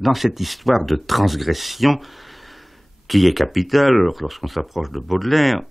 Dans cette histoire de transgression, qui est capital lorsqu'on s'approche de Baudelaire,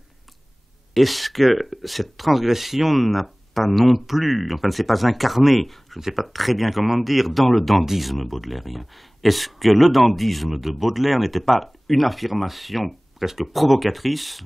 est-ce que cette transgression n'a pas non plus, enfin ne s'est pas incarnée, je ne sais pas très bien comment dire, dans le dandisme baudelairien? Est-ce que le dandisme de Baudelaire n'était pas une affirmation presque provocatrice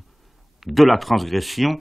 de la transgression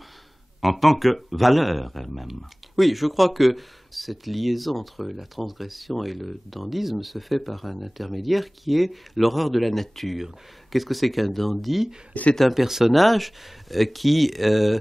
en tant que valeur elle-même? Oui, je crois que cette liaison entre la transgression et le dandisme se fait par un intermédiaire qui est l'horreur de la nature. Qu'est-ce que c'est qu'un dandy? C'est un personnage euh, qui euh,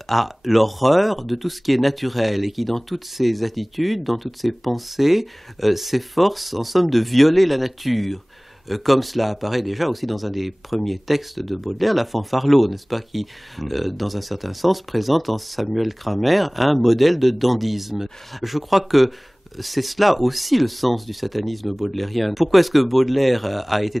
a l'horreur de tout ce qui est naturel et qui, dans toutes ses attitudes, dans toutes ses pensées, euh, s'efforce en somme de violer la nature. Euh, comme cela apparaît déjà aussi dans un des premiers textes de Baudelaire, la fanfarlot, n'est-ce pas, qui, mm. euh, dans un certain sens, présente en Samuel Kramer un modèle de dandisme. Je crois que c'est cela aussi le sens du satanisme baudelairien. Pourquoi est-ce que Baudelaire a été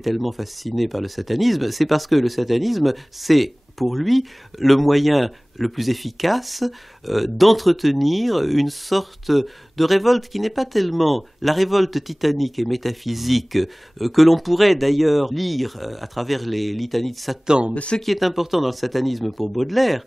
tellement fasciné par le satanisme? C'est parce que le satanisme, c'est pour lui le moyen le plus efficace euh, d'entretenir une sorte de révolte qui n'est pas tellement la révolte titanique et métaphysique euh, que l'on pourrait d'ailleurs lire euh, à travers les litanies de Satan. Ce qui est important dans le satanisme pour Baudelaire,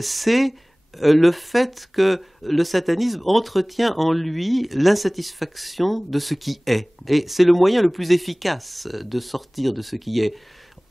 c'est le fait que le satanisme entretient en lui l'insatisfaction de ce qui est. Et c'est le moyen le plus efficace de sortir de ce qui est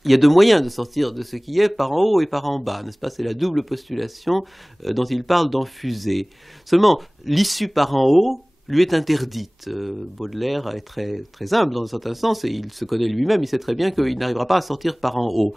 il y a deux moyens de sortir de ce qui est, par en haut et par en bas, n'est-ce pas? C'est la double postulation euh, dont il parle dans Fusée. Seulement, l'issue par en haut lui est interdite. Euh, Baudelaire est très, très humble dans un certain sens, et il se connaît lui-même, il sait très bien qu'il n'arrivera pas à sortir par en haut.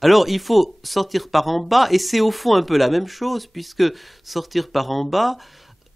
Alors, il faut sortir par en bas, et c'est au fond un peu la même chose, puisque sortir par en bas,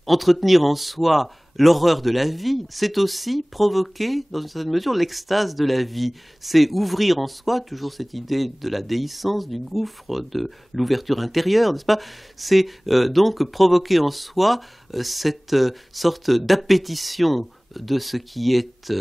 entretenir en soi l'horreur de la vie, c'est aussi provoquer, dans une certaine mesure, l'extase de la vie. C'est ouvrir en soi, toujours cette idée de la déhiscence, du gouffre, de l'ouverture intérieure, n'est-ce pas? C'est euh, donc provoquer en soi euh, cette euh, sorte d'appétition de ce qui est,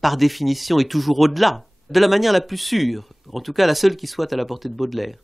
par définition, et toujours au-delà, de la manière la plus sûre, en tout cas la seule qui soit à la portée de Baudelaire.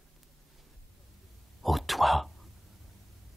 Ô toi,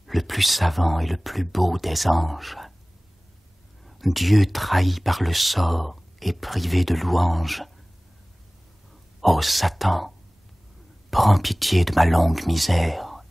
le plus savant et le plus beau des anges, Dieu trahi par le sort et privé de louange. Ô Satan, prends pitié de ma longue misère.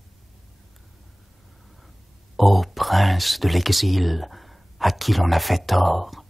Ô prince de l'exil, à qui l'on a fait tort,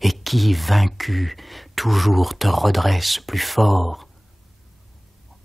et qui, vaincu, toujours te redresse plus fort.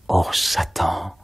Ô Satan,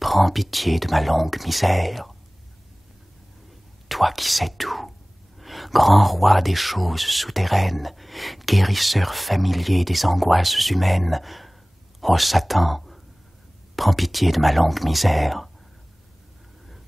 prends pitié de ma longue misère. Toi qui sais tout, grand roi des choses souterraines, guérisseur familier des angoisses humaines, ô Satan, prends pitié de ma longue misère.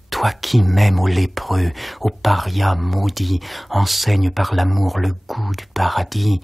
Toi qui m'aimes au lépreux, au paria maudit, enseigne par l'amour le goût du paradis,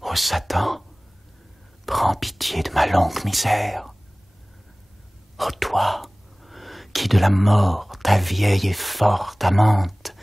ô Satan, prends pitié de ma longue misère. Ô toi, qui de la mort, ta vieille et forte amante,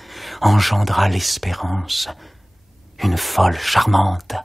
engendra l'espérance, une folle charmante.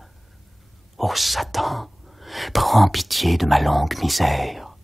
Ô Satan, prends pitié de ma longue misère.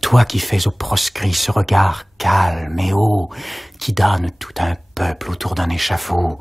Toi qui fais au proscrit ce regard calme et haut, qui donne tout un peuple autour d'un échafaud.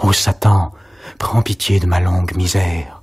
Ô Satan, prends pitié de ma longue misère.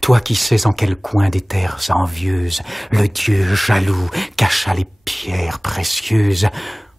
Toi qui sais en quel coin des terres envieuses le Dieu jaloux cacha les pierres précieuses,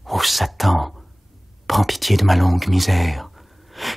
ô Satan, prends pitié de ma longue misère.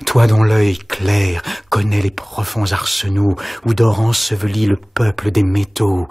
Toi dont l'œil clair connaît les profonds arsenaux où dort enseveli le peuple des métaux,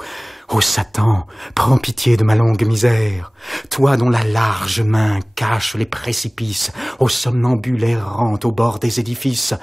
ô Satan, prends pitié de ma longue misère. Toi dont la large main cache les précipices, ô somnambule errant au bord des édifices,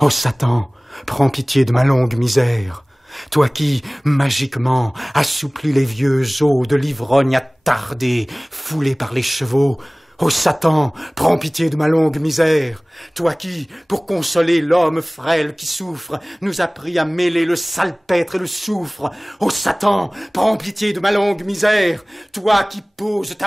ô Satan, prends pitié de ma longue misère. Toi qui, magiquement, assouplis les vieux os de l'ivrogne attardé, foulés par les chevaux, Ô Satan, prends pitié de ma longue misère. Toi qui, pour consoler l'homme frêle qui souffre, nous as pris à mêler le salpêtre et le soufre. Ô Satan, prends pitié de ma longue misère. Toi qui poses ta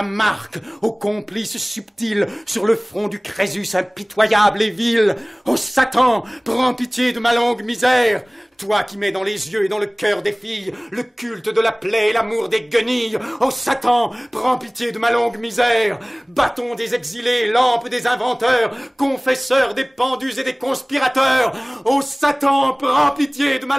marque au complice subtil sur le front du Crésus impitoyable et vil. Ô Satan, prends pitié de ma longue misère. Toi qui mets dans les yeux et dans le cœur des filles le culte de la plaie et l'amour des guenilles. Ô Satan, prends pitié de ma longue misère. Bâton des exilés, lampe des inventeurs, confesseur des pendus et des conspirateurs. Ô Satan, prends pitié de ma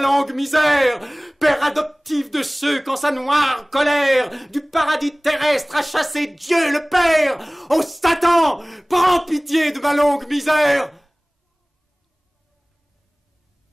longue misère. Père adoptif de ceux qu'en sa noire colère du paradis terrestre a chassé Dieu le Père. Ô Satan, prends pitié de ma longue misère.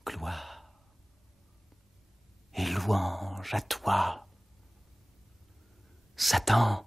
Gloire louange à toi. Satan,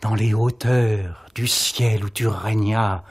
dans les hauteurs du ciel où tu régnas,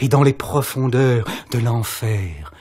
et dans les profondeurs de l'enfer,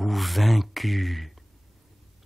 où vaincu,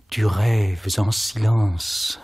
tu rêves en silence.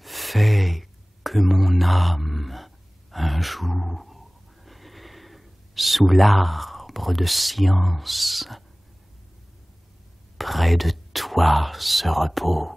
Fais que mon âme, un jour, sous l'arbre de science, près de toi se repose,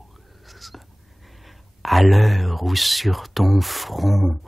à l'heure où sur ton front,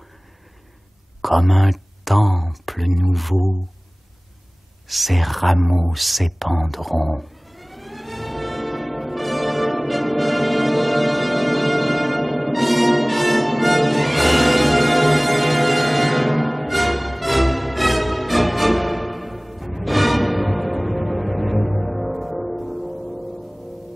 comme un temple nouveau, ses rameaux s'épandront.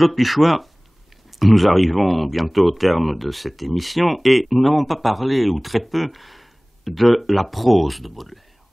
Claude Pichois, nous arrivons bientôt au terme de cette émission et nous n'avons pas parlé, ou très peu, de la prose de Baudelaire.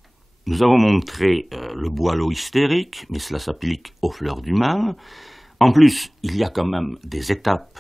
Nous avons montré euh, le boileau hystérique, mais cela s'applique aux fleurs du mal. En plus, il y a quand même des étapes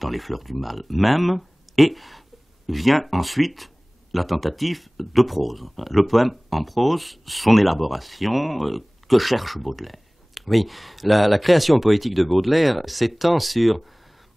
dans les fleurs du mal même, et vient ensuite la tentative de prose. Le poème en prose, son élaboration, euh, que cherche Baudelaire. Oui, la, création poétique de Baudelaire s'étend sur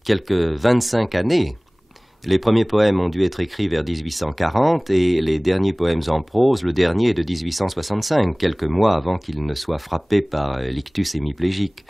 quelques 25 années. Les premiers poèmes ont dû être écrits vers 1840 et les derniers poèmes en prose, le dernier de 1865, quelques mois avant qu'il ne soit frappé par l'ictus hémiplégique.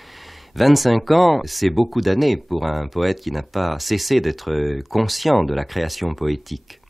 25 ans, c'est beaucoup d'années pour un poète qui n'a pas cessé d'être conscient de la création poétique.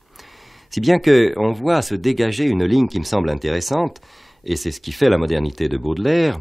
Si bien qu'on voit se dégager une ligne qui me semble intéressante, et c'est ce qui fait la modernité de Baudelaire,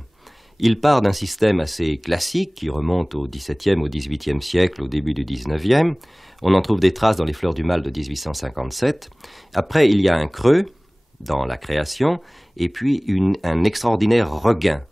Il part d'un système assez classique qui remonte au XVIIe, au XVIIIe siècle, au début du XIXe. On en trouve des traces dans les Fleurs du Mal de 1857. Après, il y a un creux dans la création et puis un extraordinaire regain.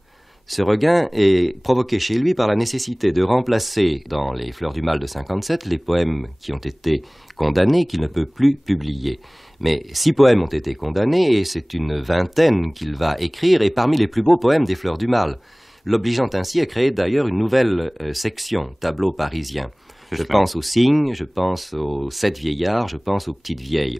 Ce regain est provoqué chez lui par la nécessité de remplacer dans les Fleurs du Mal de 57 les poèmes qui ont été condamnés qu'il ne peut plus publier. Mais six poèmes ont été condamnés et c'est une vingtaine qu'il va écrire et parmi les plus beaux poèmes des Fleurs du Mal, l'obligeant ainsi à créer d'ailleurs une nouvelle euh, section, tableau parisien. Je pense aux cygnes, je pense aux sept vieillards, je pense aux petites vieilles.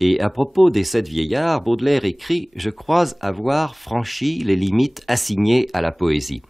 Et à propos des sept vieillards, Baudelaire écrit Je crois avoir franchi les limites assignées à la poésie.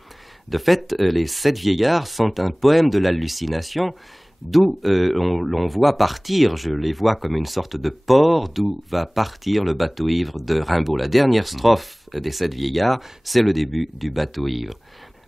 De fait, euh, les sept vieillards sont un poème de l'hallucination, d'où euh, l'on voit partir, je les vois comme une sorte de port, d'où va partir le bateau ivre de Rimbaud. La dernière strophe des sept vieillards, c'est le début du bateau ivre.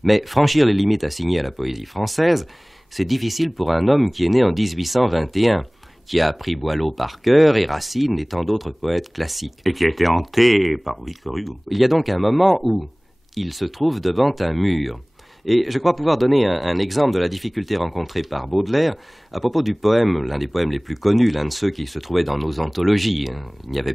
Mais franchir les limites assignées à la poésie française, c'est difficile pour un homme qui est né en 1821 qui a appris Boileau par cœur et Racine et tant d'autres poètes classiques. Et qui a été hanté par Victor Hugo. Il y a donc un moment où il se trouve devant un mur. Et je crois pouvoir donner un, exemple de la difficulté rencontrée par Baudelaire à propos du poème, l'un des poèmes les plus connus, l'un de ceux qui se trouvaient dans nos anthologies. Hein. Il n'y avait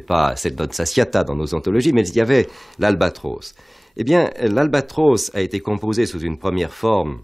pas cette Don Saciata dans nos anthologies, mais il y avait l'Albatros. Eh bien, l'Albatros a été composé sous une première forme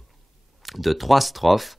de trois strophes,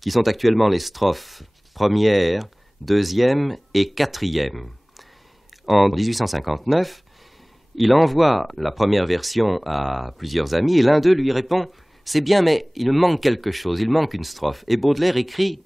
qui sont actuellement les strophes premières, deuxième et quatrième. En 1859, il envoie la première version à plusieurs amis et l'un d'eux lui répond C'est bien, mais il manque quelque chose, il manque une strophe. Et Baudelaire écrit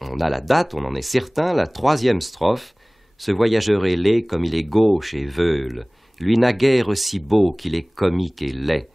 On a la date, on en est certain, la troisième strophe Ce voyageur est laid comme il est gauche et veule. Lui n'a guère si beau qu'il est comique et laid.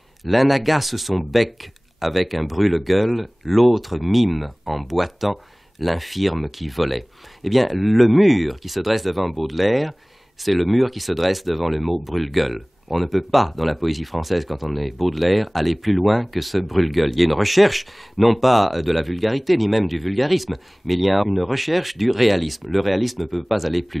L'un agace son bec avec un brûle-gueule, l'autre mime en boitant l'infirme qui volait. Eh bien, le mur qui se dresse devant Baudelaire, c'est le mur qui se dresse devant le mot brûle-gueule. On ne peut pas, dans la poésie française, quand on est Baudelaire, aller plus loin que ce brûle-gueule. Il y a une recherche, non pas de la vulgarité, ni même du vulgarisme, mais il y a une recherche du réalisme. Le réalisme ne peut pas aller plus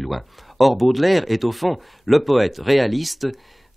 loin. Or, Baudelaire est au fond le poète réaliste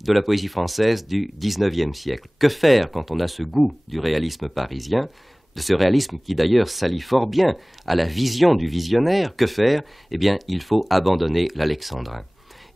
de la poésie française du XIXe siècle. Que faire quand on a ce goût du réalisme parisien de ce réalisme qui d'ailleurs s'allie fort bien à la vision du visionnaire, que faire? Eh bien, il faut abandonner l'alexandrin.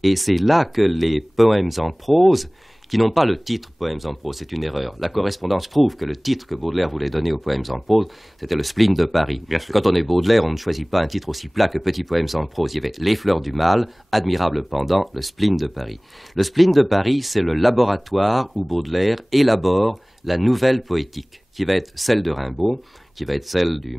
Et c'est là que les poèmes en prose, qui n'ont pas le titre poèmes en prose, c'est une erreur. La correspondance prouve que le titre que Baudelaire voulait donner aux poèmes en prose, c'était le spleen de Paris. Quand on est Baudelaire, on ne choisit pas un titre aussi plat que Petits poèmes en prose. Il y avait Les fleurs du mal, Admirable pendant, le spleen de Paris. Le spleen de Paris, c'est le laboratoire où Baudelaire élabore la nouvelle poétique qui va être celle de Rimbaud, qui va être celle du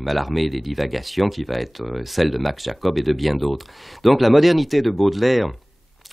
Malarmé des divagations, qui va être euh, celle de Max Jacob et de bien d'autres. Donc la modernité de Baudelaire,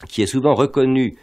qui est souvent reconnue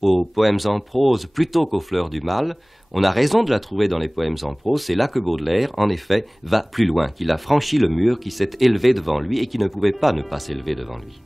aux poèmes en prose plutôt qu'aux fleurs du mal. On a raison de la trouver dans les poèmes en prose, c'est là que Baudelaire, en effet, va plus loin, qu'il a franchi le mur qui s'est élevé devant lui et qui ne pouvait pas ne pas s'élever devant lui.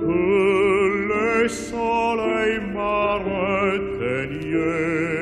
Que le soleil mare tenier.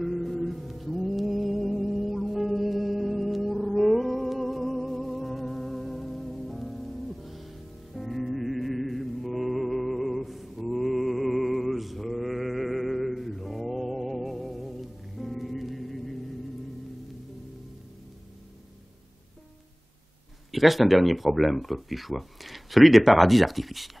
Reste un dernier problème, Claude Pichois, celui des paradis artificiels.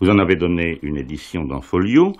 Vous en avez donné une édition dans Folio,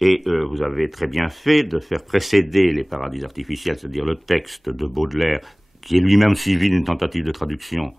et euh, vous avez très bien fait de faire précéder les paradis artificiels, c'est-à-dire le texte de Baudelaire, qui est lui-même suivi d'une tentative de traduction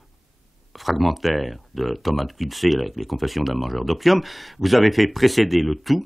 fragmentaire de Thomas de Quincey, les confessions d'un mangeur d'opium, vous avez fait précéder le tout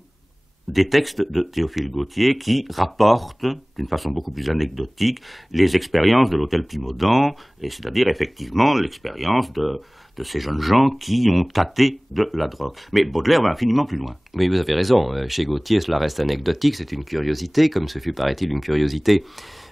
des textes de Théophile Gautier qui rapportent, d'une façon beaucoup plus anecdotique, les expériences de l'hôtel Pimodan, et c'est-à-dire effectivement l'expérience de, ces jeunes gens qui ont tâté de la drogue. Mais Baudelaire va infiniment plus loin. Oui, vous avez raison. Euh, chez Gautier, cela reste anecdotique, c'est une curiosité, comme ce fut, paraît-il, une curiosité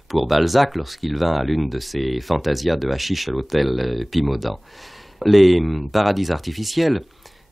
pour Balzac lorsqu'il vint à l'une de ses fantasias de hachiche à l'hôtel euh, Pimodan. Les hum, paradis artificiels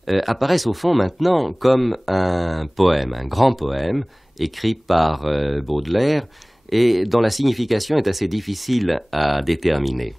euh, apparaissent au fond maintenant comme un poème, un grand poème écrit par euh, Baudelaire et dont la signification est assez difficile à déterminer.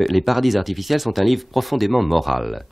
Euh, les paradis artificiels sont un livre profondément moral.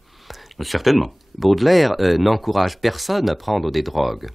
Certainement. Baudelaire n'encourage personne à prendre des drogues.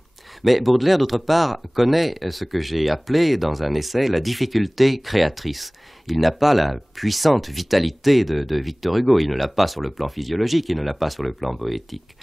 Mais Baudelaire, d'autre part, connaît ce que j'ai appelé dans un essai la difficulté créatrice. Il n'a pas la puissante vitalité de, Victor Hugo, il ne l'a pas sur le plan physiologique, il ne l'a pas sur le plan poétique.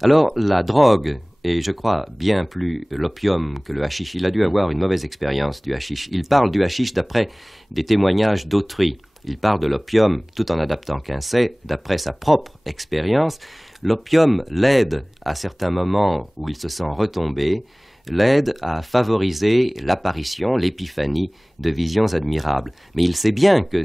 Alors la drogue, et je crois bien plus l'opium que le hashish, il a dû avoir une mauvaise expérience du hashish. Il parle du hashish d'après des témoignages d'autrui. Il parle de l'opium tout en adaptant sait, d'après sa propre expérience. L'opium l'aide à certains moments où il se sent retombé, l'aide à favoriser l'apparition, l'épiphanie de visions admirables. Mais il sait bien que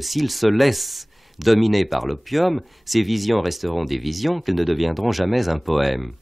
s'il se laisse dominer par l'opium, ces visions resteront des visions, qu'elles ne deviendront jamais un poème.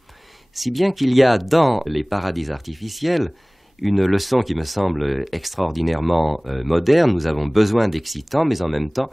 Si bien qu'il y a dans les paradis artificiels une leçon qui me semble extraordinairement euh, moderne. Nous avons besoin d'excitants, mais en même temps,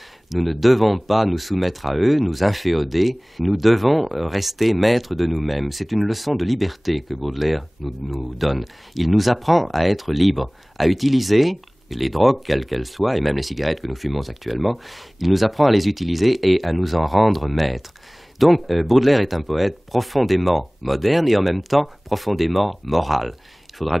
nous ne devons pas nous soumettre à eux, nous inféoder. Nous devons rester maîtres de nous-mêmes. C'est une leçon de liberté que Baudelaire nous, nous donne. Il nous apprend à être libres, à utiliser les drogues, quelles qu'elles soient, et même les cigarettes que nous fumons actuellement. Il nous apprend à les utiliser et à nous en rendre maîtres. Donc, euh, Baudelaire est un poète profondément moderne et en même temps profondément moral. Il faudra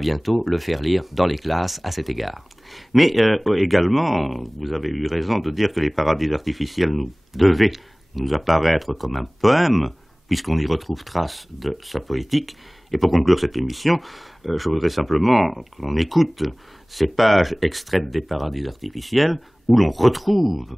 bientôt le faire lire dans les classes à cet égard. Mais euh, également, vous avez eu raison de dire que les paradis artificiels nous devaient nous apparaître comme un poème, puisqu'on y retrouve trace de sa poétique. Et pour conclure cette émission, euh, je voudrais simplement qu'on écoute ces pages extraites des paradis artificiels, où l'on retrouve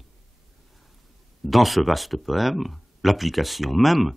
dans ce vaste poème l'application même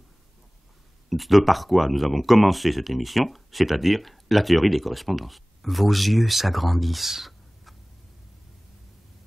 de par quoi nous avons commencé cette émission, c'est-à-dire la théorie des correspondances. Vos yeux s'agrandissent.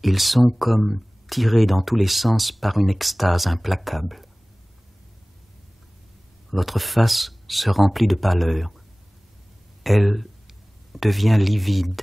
Ils sont comme tirés dans tous les sens par une extase implacable. Votre face se remplit de pâleur. Elle devient livide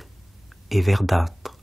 et verdâtre.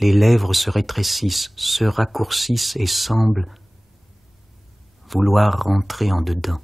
Les lèvres se rétrécissent, se raccourcissent et semblent vouloir rentrer en dedans.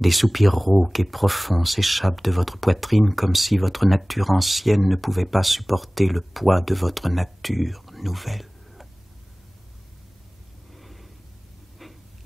Des soupirs rauques et profonds s'échappent de votre poitrine comme si votre nature ancienne ne pouvait pas supporter le poids de votre nature nouvelle.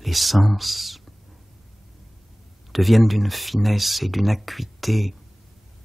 Les sens deviennent d'une finesse et d'une acuité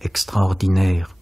extraordinaires.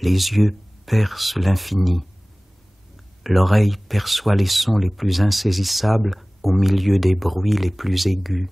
Les yeux percent l'infini. L'oreille perçoit les sons les plus insaisissables au milieu des bruits les plus aigus.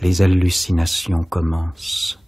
Les hallucinations commencent.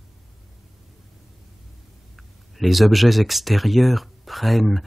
Les objets extérieurs prennent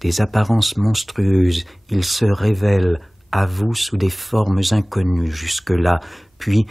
des apparences monstrueuses, ils se révèlent à vous sous des formes inconnues jusque-là, puis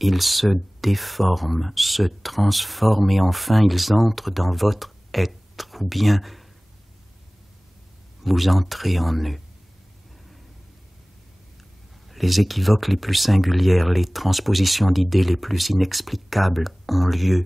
ils se déforment, se transforment et enfin ils entrent dans votre être, ou bien vous entrez en eux. Les équivoques les plus singulières, les transpositions d'idées les plus inexplicables ont lieu.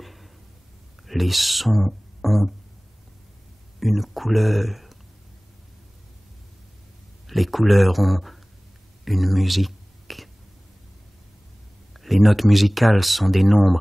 Les sons ont une couleur, les couleurs ont une musique. Les notes musicales sont des nombres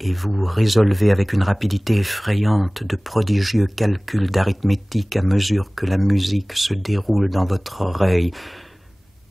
et vous résolvez avec une rapidité effrayante de prodigieux calculs d'arithmétique à mesure que la musique se déroule dans votre oreille.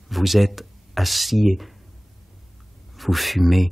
Vous êtes assis vous fumez.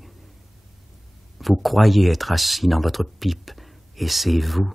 Vous croyez être assis dans votre pipe et c'est vous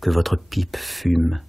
que votre pipe fume.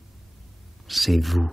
C'est vous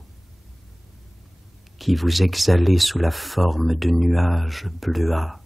qui vous exhalez sous la forme de nuages bleuâtres.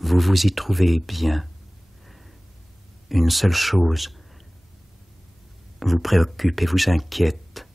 Vous vous y trouvez bien. Une seule chose vous préoccupe et vous inquiète.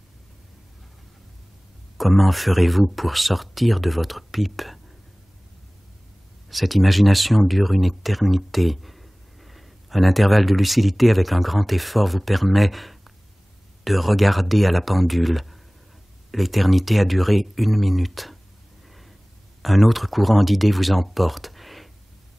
Comment ferez-vous pour sortir de votre pipe? Cette imagination dure une éternité. Un intervalle de lucidité avec un grand effort vous permet de regarder à la pendule. L'éternité a duré une minute. Un autre courant d'idées vous emporte.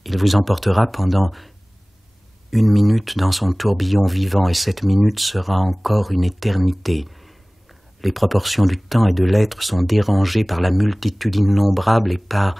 Il vous emportera pendant une minute dans son tourbillon vivant et cette minute sera encore une éternité. Les proportions du temps et de l'être sont dérangées par la multitude innombrable et par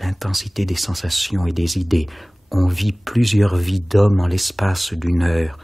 l'intensité des sensations et des idées. On vit plusieurs vies d'hommes en l'espace d'une heure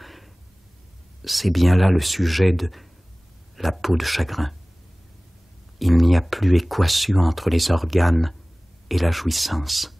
c'est bien là le sujet de la peau de chagrin. Il n'y a plus équation entre les organes et la jouissance.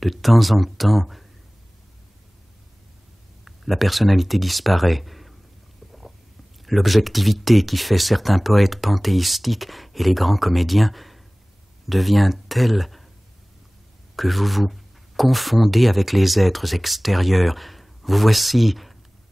De temps en temps, la personnalité disparaît. L'objectivité qui fait certains poètes panthéistiques et les grands comédiens devient telle que vous vous confondez avec les êtres extérieurs, vous voici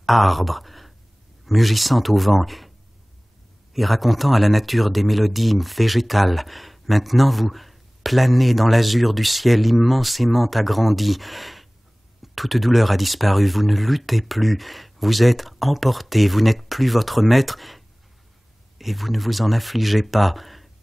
arbre, mugissant au vent et racontant à la nature des mélodies végétales. Maintenant vous planez dans l'azur du ciel immensément agrandi. Toute douleur a disparu, vous ne luttez plus, vous êtes emporté, vous n'êtes plus votre maître, et vous ne vous en affligez pas.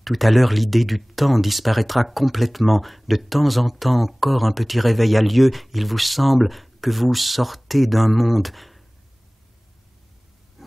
Tout à l'heure l'idée du temps disparaîtra complètement. De temps en temps encore un petit réveil a lieu, il vous semble que vous sortez d'un monde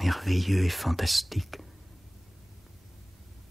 merveilleux et fantastique.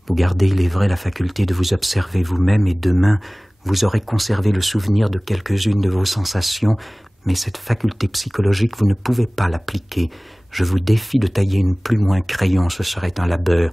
Vous gardez, il est vrai, la faculté de vous observer vous-même et demain, vous aurez conservé le souvenir de quelques-unes de vos sensations, mais cette faculté psychologique, vous ne pouvez pas l'appliquer. Je vous défie de tailler une plume ou un crayon, ce serait un labeur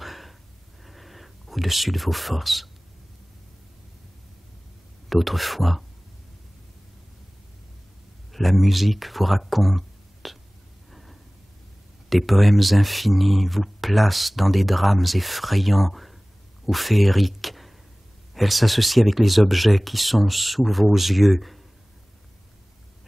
au-dessus de vos forces. D'autres fois, la musique vous raconte des poèmes infinis, vous place dans des drames effrayants ou féeriques. Elle s'associe avec les objets qui sont sous vos yeux.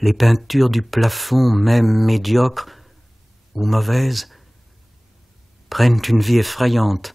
Les peintures du plafond, même médiocres ou mauvaises, prennent une vie effrayante.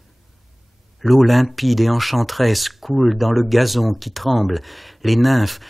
L'eau limpide et enchanteresse coule dans le gazon qui tremble. Les nymphes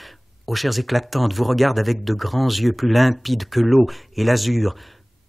aux chairs éclatantes, vous regardent avec de grands yeux plus limpides que l'eau et l'azur.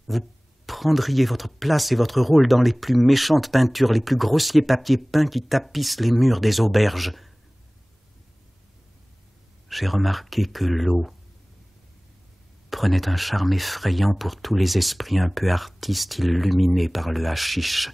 Vous prendriez votre place et votre rôle dans les plus méchantes peintures, les plus grossiers papiers peints qui tapissent les murs des auberges. J'ai remarqué que l'eau prenait un charme effrayant pour tous les esprits un peu artistes illuminés par le hashish.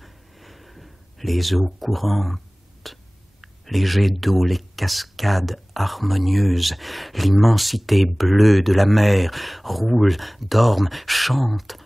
Les eaux courantes, les jets d'eau, les cascades harmonieuses, l'immensité bleue de la mer roulent, dorment, chantent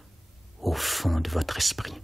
au fond de votre esprit.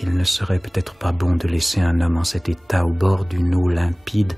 Il ne serait peut-être pas bon de laisser un homme en cet état au bord d'une eau limpide,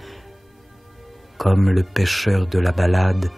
comme le pêcheur de la balade.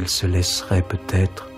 Il se laisserait peut-être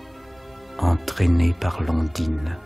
entraîner par l'ondine.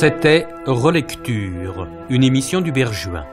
C'était Relecture, une émission du Berjuin.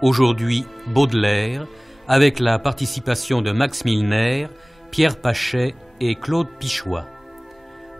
Aujourd'hui, Baudelaire, avec la participation de Max Milner, Pierre Pachet et Claude Pichois.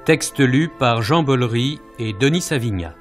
Texte lu par Jean Bollery et Denis Savigna.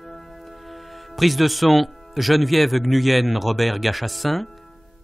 Prise de son Geneviève Gnuyen Robert Gachassin.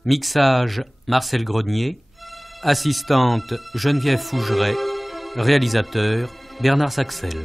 Mixage Marcel Grenier. Assistante Geneviève Fougeret. Réalisateur Bernard Saxel.